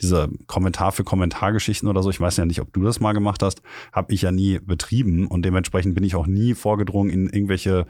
dieser Kommentar für Kommentar Kommentargeschichten oder so, ich weiß ja nicht, ob du das mal gemacht hast, habe ich ja nie betrieben und dementsprechend bin ich auch nie vorgedrungen in irgendwelche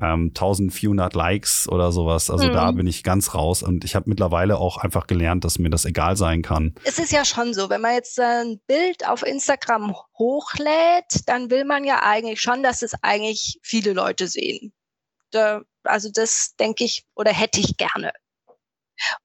ähm, 1400 Likes oder sowas. Also mhm. da bin ich ganz raus und ich habe mittlerweile auch einfach gelernt, dass mir das egal sein kann. Es ist ja schon so, wenn man jetzt ein Bild auf Instagram hochlädt, dann will man ja eigentlich schon, dass es eigentlich viele Leute sehen. Da, also das denke ich oder hätte ich gerne.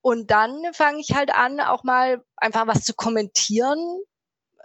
Und dann fange ich halt an, auch mal einfach was zu kommentieren,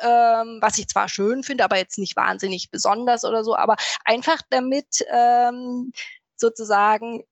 ähm, was ich zwar schön finde, aber jetzt nicht wahnsinnig besonders oder so, aber einfach damit ähm, sozusagen,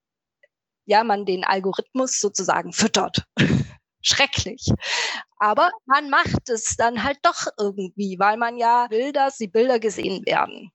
ja, man den Algorithmus sozusagen füttert. Schrecklich. Aber man macht es dann halt doch irgendwie, weil man ja will, dass die Bilder gesehen werden.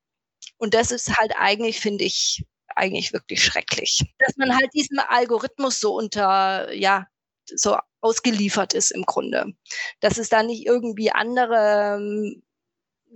Und das ist halt eigentlich, finde ich, eigentlich wirklich schrecklich. Dass man halt diesem Algorithmus so unter, ja, so ausgeliefert ist im Grunde. Dass es da nicht irgendwie andere, ähm,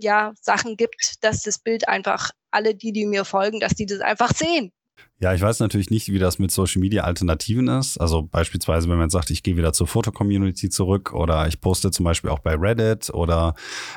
ja, Sachen gibt, dass das Bild einfach alle die, die mir folgen, dass die das einfach sehen. Ja, ich weiß natürlich nicht, wie das mit Social Media Alternativen ist. Also beispielsweise, wenn man sagt, ich gehe wieder zur Foto-Community zurück oder ich poste zum Beispiel auch bei Reddit oder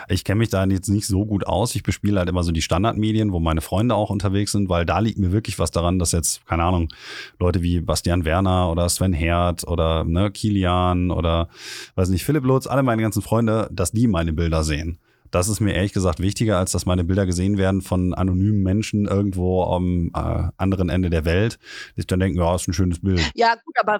ich kenne mich da jetzt nicht so gut aus. Ich bespiele halt immer so die Standardmedien, wo meine Freunde auch unterwegs sind, weil da liegt mir wirklich was daran, dass jetzt, keine Ahnung, Leute wie Bastian Werner oder Sven Herd oder ne, Kilian oder weiß nicht, Philipp Lutz, alle meine ganzen Freunde, dass die meine Bilder sehen. Das ist mir ehrlich gesagt wichtiger, als dass meine Bilder gesehen werden von anonymen Menschen irgendwo am äh, anderen Ende der Welt, die sich dann denken, ja, ist ein schönes Bild. Ja, gut, aber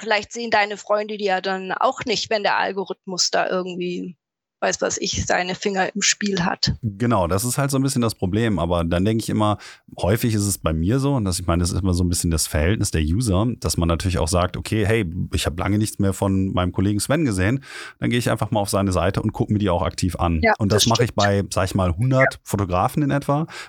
vielleicht sehen deine Freunde die ja dann auch nicht, wenn der Algorithmus da irgendwie weiß was ich, seine Finger im Spiel hat. Genau, das ist halt so ein bisschen das Problem. Aber dann denke ich immer, häufig ist es bei mir so, und das, ich meine, das ist immer so ein bisschen das Verhältnis der User, dass man natürlich auch sagt, okay, hey, ich habe lange nichts mehr von meinem Kollegen Sven gesehen, dann gehe ich einfach mal auf seine Seite und gucke mir die auch aktiv an. Ja, und das, das mache ich bei, sag ich mal, 100 ja. Fotografen in etwa,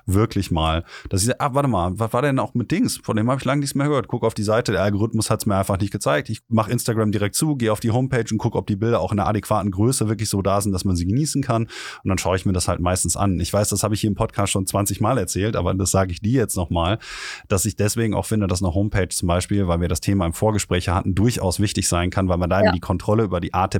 wirklich mal. Dass ich sage, ah, warte mal, was war denn auch mit Dings? Von dem habe ich lange nichts mehr gehört. Guck auf die Seite, der Algorithmus hat es mir einfach nicht gezeigt. Ich mache Instagram direkt zu, gehe auf die Homepage und gucke, ob die Bilder auch in einer adäquaten Größe wirklich so da sind, dass man sie genießen kann. Und dann schaue ich mir das halt meistens an. Ich weiß, das habe ich hier im Podcast schon 20 Mal erzählt, aber das sage ich dir jetzt nochmal, dass ich deswegen auch finde, dass eine Homepage zum Beispiel, weil wir das Thema im Vorgespräch hatten, durchaus wichtig sein kann, weil man da ja. eben die Kontrolle über die Art der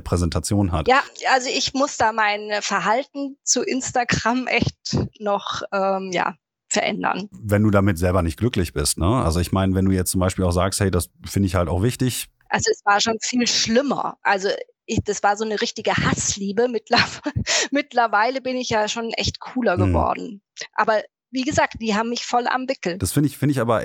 Präsentation hat. Ja, also ich muss da mein Verhalten zu Instagram echt noch, ähm, ja, verändern. Wenn du damit selber nicht glücklich bist, ne? Also ich meine, wenn du jetzt zum Beispiel auch sagst, hey, das finde ich halt auch wichtig. Also es war schon viel schlimmer. Also ich, das war so eine richtige Hassliebe. Mittlerweile bin ich ja schon echt cooler hm. geworden. Hm. Aber wie gesagt, die haben mich voll am Wickel. Das finde ich, finde ich aber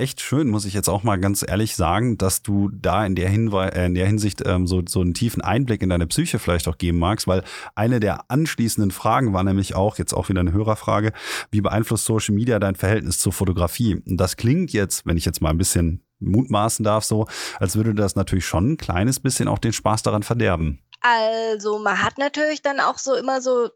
echt schön, muss ich jetzt auch mal ganz ehrlich sagen, dass du da in der, Hinwe äh, in der Hinsicht ähm, so, so einen tiefen Einblick in deine Psyche vielleicht auch geben magst, weil eine der anschließenden Fragen war nämlich auch, jetzt auch wieder eine Hörerfrage, wie beeinflusst Social Media dein Verhältnis zur Fotografie? Und das klingt jetzt, wenn ich jetzt mal ein bisschen mutmaßen darf, so, als würde das natürlich schon ein kleines bisschen auch den Spaß daran verderben. Also man hat natürlich dann auch so immer so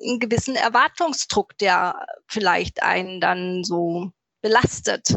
einen gewissen Erwartungsdruck, der vielleicht einen dann so belastet.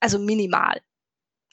Also minimal.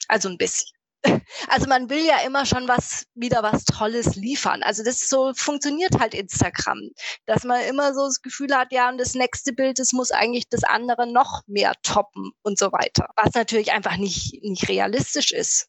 Also ein bisschen. Also man will ja immer schon was, wieder was Tolles liefern. Also das so funktioniert halt Instagram, dass man immer so das Gefühl hat, ja, und das nächste Bild, das muss eigentlich das andere noch mehr toppen und so weiter. Was natürlich einfach nicht, nicht realistisch ist.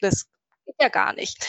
Das geht ja gar nicht.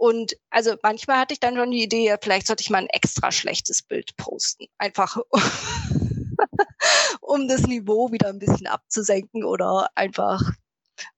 Und also manchmal hatte ich dann schon die Idee, vielleicht sollte ich mal ein extra schlechtes Bild posten. Einfach um das Niveau wieder ein bisschen abzusenken oder einfach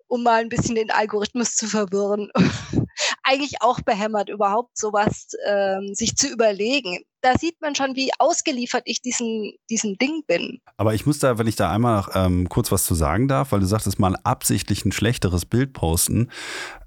um mal ein bisschen den Algorithmus zu verwirren. Eigentlich auch behämmert, überhaupt sowas ähm, sich zu überlegen da sieht man schon, wie ausgeliefert ich diesem, diesem Ding bin. Aber ich muss da, wenn ich da einmal ähm, kurz was zu sagen darf, weil du sagtest mal absichtlich ein schlechteres Bild posten.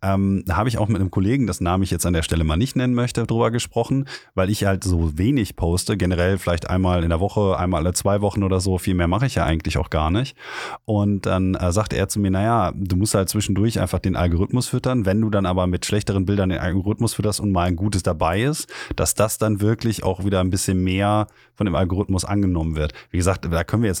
Ähm, da habe ich auch mit einem Kollegen, das Name ich jetzt an der Stelle mal nicht nennen möchte, drüber gesprochen, weil ich halt so wenig poste, generell vielleicht einmal in der Woche, einmal alle zwei Wochen oder so, viel mehr mache ich ja eigentlich auch gar nicht. Und dann äh, sagte er zu mir, naja, du musst halt zwischendurch einfach den Algorithmus füttern, wenn du dann aber mit schlechteren Bildern den Algorithmus fütterst und mal ein gutes dabei ist, dass das dann wirklich auch wieder ein bisschen mehr von dem Algorithmus angenommen wird. Wie gesagt, da können wir jetzt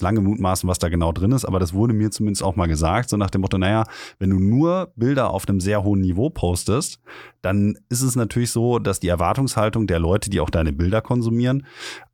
lange mutmaßen, was da genau drin ist, aber das wurde mir zumindest auch mal gesagt, so nach dem Motto, naja, wenn du nur Bilder auf einem sehr hohen Niveau postest, dann ist es natürlich so, dass die Erwartungshaltung der Leute, die auch deine Bilder konsumieren,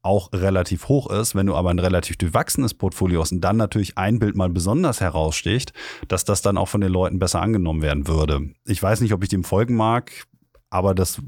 auch relativ hoch ist. Wenn du aber ein relativ durchwachsenes Portfolio hast und dann natürlich ein Bild mal besonders heraussticht, dass das dann auch von den Leuten besser angenommen werden würde. Ich weiß nicht, ob ich dem folgen mag, aber das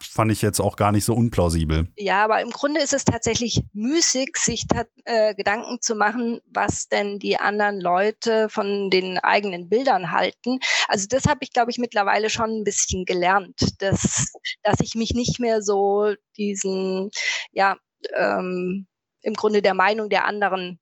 fand ich jetzt auch gar nicht so unplausibel. Ja, aber im Grunde ist es tatsächlich müßig, sich äh, Gedanken zu machen, was denn die anderen Leute von den eigenen Bildern halten. Also das habe ich, glaube ich, mittlerweile schon ein bisschen gelernt, dass, dass ich mich nicht mehr so diesen, ja, ähm, im Grunde der Meinung der anderen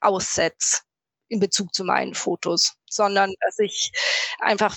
aussetze in Bezug zu meinen Fotos, sondern dass ich einfach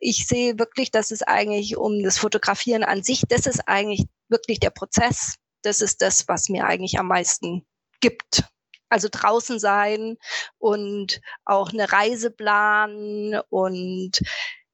ich sehe wirklich, dass es eigentlich um das Fotografieren an sich, das ist eigentlich wirklich der Prozess. Das ist das, was mir eigentlich am meisten gibt. Also draußen sein und auch eine Reise planen und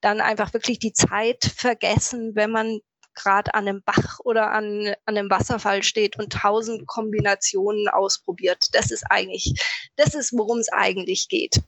dann einfach wirklich die Zeit vergessen, wenn man gerade an einem Bach oder an, an einem Wasserfall steht und tausend Kombinationen ausprobiert. Das ist eigentlich, das ist, worum es eigentlich geht.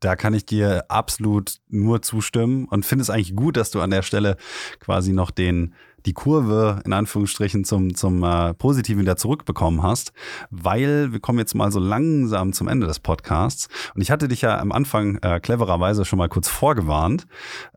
Da kann ich dir absolut nur zustimmen und finde es eigentlich gut, dass du an der Stelle quasi noch den die Kurve in Anführungsstrichen zum, zum äh, Positiven wieder zurückbekommen hast, weil wir kommen jetzt mal so langsam zum Ende des Podcasts. Und ich hatte dich ja am Anfang äh, clevererweise schon mal kurz vorgewarnt,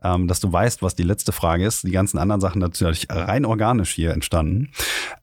ähm, dass du weißt, was die letzte Frage ist. Die ganzen anderen Sachen natürlich rein organisch hier entstanden.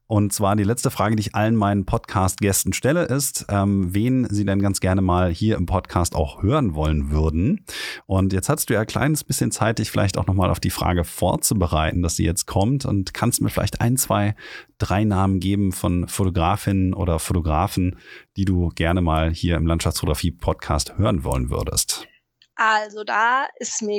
Und zwar die letzte Frage, die ich allen meinen Podcast-Gästen stelle, ist, ähm, wen sie denn ganz gerne mal hier im Podcast auch hören wollen würden. Und jetzt hast du ja ein kleines bisschen Zeit, dich vielleicht auch nochmal auf die Frage vorzubereiten, dass sie jetzt kommt. Und kannst mir vielleicht ein, zwei, drei Namen geben von Fotografinnen oder Fotografen, die du gerne mal hier im Landschaftsfotografie-Podcast hören wollen würdest. Also da ist mir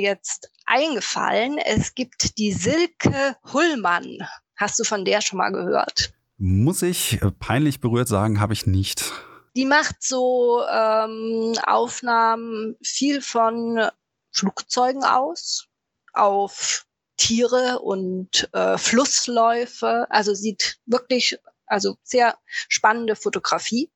jetzt eingefallen, es gibt die Silke Hullmann. Hast du von der schon mal gehört? Muss ich peinlich berührt sagen, habe ich nicht. Die macht so ähm, Aufnahmen viel von Flugzeugen aus, auf Tiere und äh, Flussläufe. Also sieht wirklich, also sehr spannende Fotografie.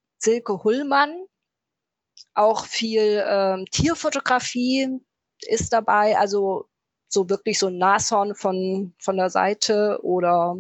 Silke Hullmann, auch viel ähm, Tierfotografie ist dabei. Also so wirklich so ein Nashorn von, von der Seite oder,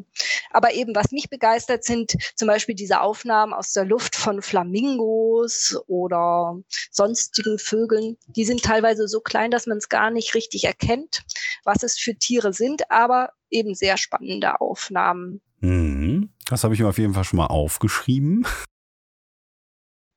aber eben was mich begeistert sind zum Beispiel diese Aufnahmen aus der Luft von Flamingos oder sonstigen Vögeln. Die sind teilweise so klein, dass man es gar nicht richtig erkennt, was es für Tiere sind, aber eben sehr spannende Aufnahmen. Mhm. Das habe ich mir auf jeden Fall schon mal aufgeschrieben.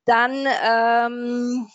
Dann ähm,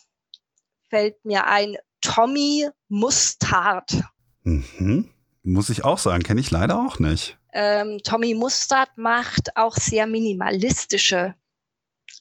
fällt mir ein Tommy Mustard. Mhm. Muss ich auch sagen, kenne ich leider auch nicht. Ähm, Tommy Mustard macht auch sehr minimalistische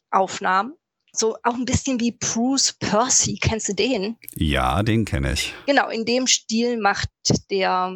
Aufnahmen. So auch ein bisschen wie Bruce Percy. Kennst du den? Ja, den kenne ich. Genau, in dem Stil macht der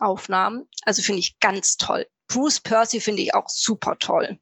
Aufnahmen. Also finde ich ganz toll. Bruce Percy finde ich auch super toll.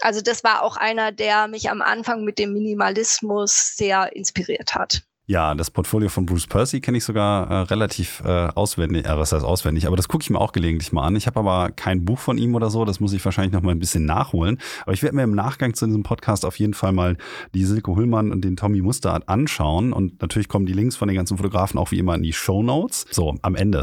Also das war auch einer, der mich am Anfang mit dem Minimalismus sehr inspiriert hat. Ja, das Portfolio von Bruce Percy kenne ich sogar äh, relativ äh, auswendig, äh, was heißt auswendig, aber das gucke ich mir auch gelegentlich mal an. Ich habe aber kein Buch von ihm oder so, das muss ich wahrscheinlich noch mal ein bisschen nachholen. Aber ich werde mir im Nachgang zu diesem Podcast auf jeden Fall mal die Silke Hüllmann und den Tommy Mustard anschauen und natürlich kommen die Links von den ganzen Fotografen auch wie immer in die Show Notes. So, am Ende,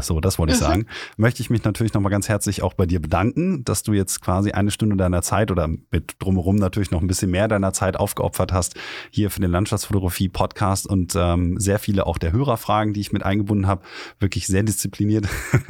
so, das wollte ich mhm. sagen. Möchte ich mich natürlich noch mal ganz herzlich auch bei dir bedanken, dass du jetzt quasi eine Stunde deiner Zeit oder mit drumherum natürlich noch ein bisschen mehr deiner Zeit aufgeopfert hast hier für den Landschaftsfotografie Podcast und äh, ähm, sehr viele auch der Hörerfragen, die ich mit eingebunden habe, wirklich sehr diszipliniert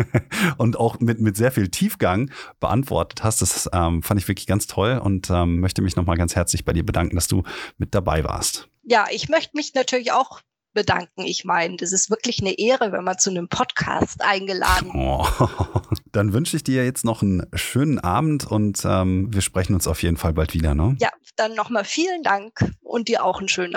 und auch mit, mit sehr viel Tiefgang beantwortet hast. Das ähm, fand ich wirklich ganz toll und ähm, möchte mich nochmal ganz herzlich bei dir bedanken, dass du mit dabei warst. Ja, ich möchte mich natürlich auch bedanken. Ich meine, das ist wirklich eine Ehre, wenn man zu einem Podcast eingeladen oh, Dann wünsche ich dir jetzt noch einen schönen Abend und ähm, wir sprechen uns auf jeden Fall bald wieder. Ne? Ja, dann nochmal vielen Dank und dir auch einen schönen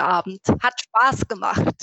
Abend. Hat Spaß gemacht.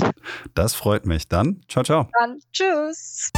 Das freut mich. Dann, ciao, ciao. Dann, tschüss.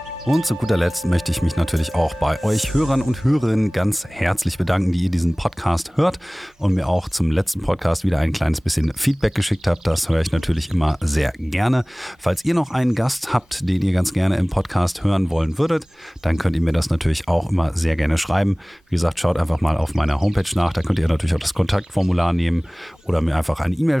Und zu guter Letzt möchte ich mich natürlich auch bei euch Hörern und Hörerinnen ganz herzlich bedanken, die ihr diesen Podcast hört und mir auch zum letzten Podcast wieder ein kleines bisschen Feedback geschickt habt. Das höre ich natürlich immer sehr gerne. Falls ihr noch einen Gast habt, den ihr ganz gerne im Podcast hören wollen würdet, dann könnt ihr mir das natürlich auch immer sehr gerne schreiben. Wie gesagt, schaut einfach mal auf meiner Homepage nach. Da könnt ihr natürlich auch das Kontaktformular nehmen oder mir einfach eine E-Mail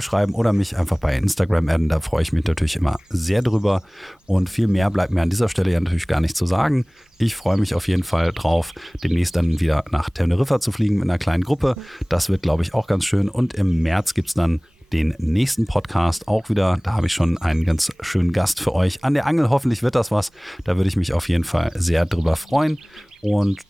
schreiben oder mich einfach bei Instagram adden. Da freue ich mich natürlich immer sehr drüber. Und viel mehr bleibt mir an dieser Stelle ja natürlich gar nicht zu sagen. Ich freue mich auf jeden Fall drauf, demnächst dann wieder nach Teneriffa zu fliegen mit einer kleinen Gruppe. Das wird, glaube ich, auch ganz schön. Und im März gibt es dann den nächsten Podcast auch wieder. Da habe ich schon einen ganz schönen Gast für euch an der Angel. Hoffentlich wird das was. Da würde ich mich auf jeden Fall sehr drüber freuen. Und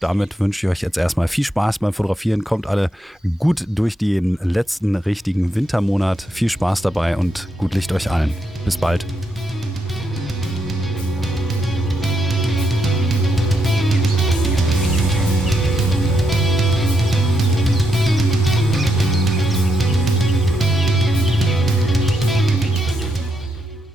damit wünsche ich euch jetzt erstmal viel Spaß beim Fotografieren. Kommt alle gut durch den letzten richtigen Wintermonat. Viel Spaß dabei und gut Licht euch allen. Bis bald.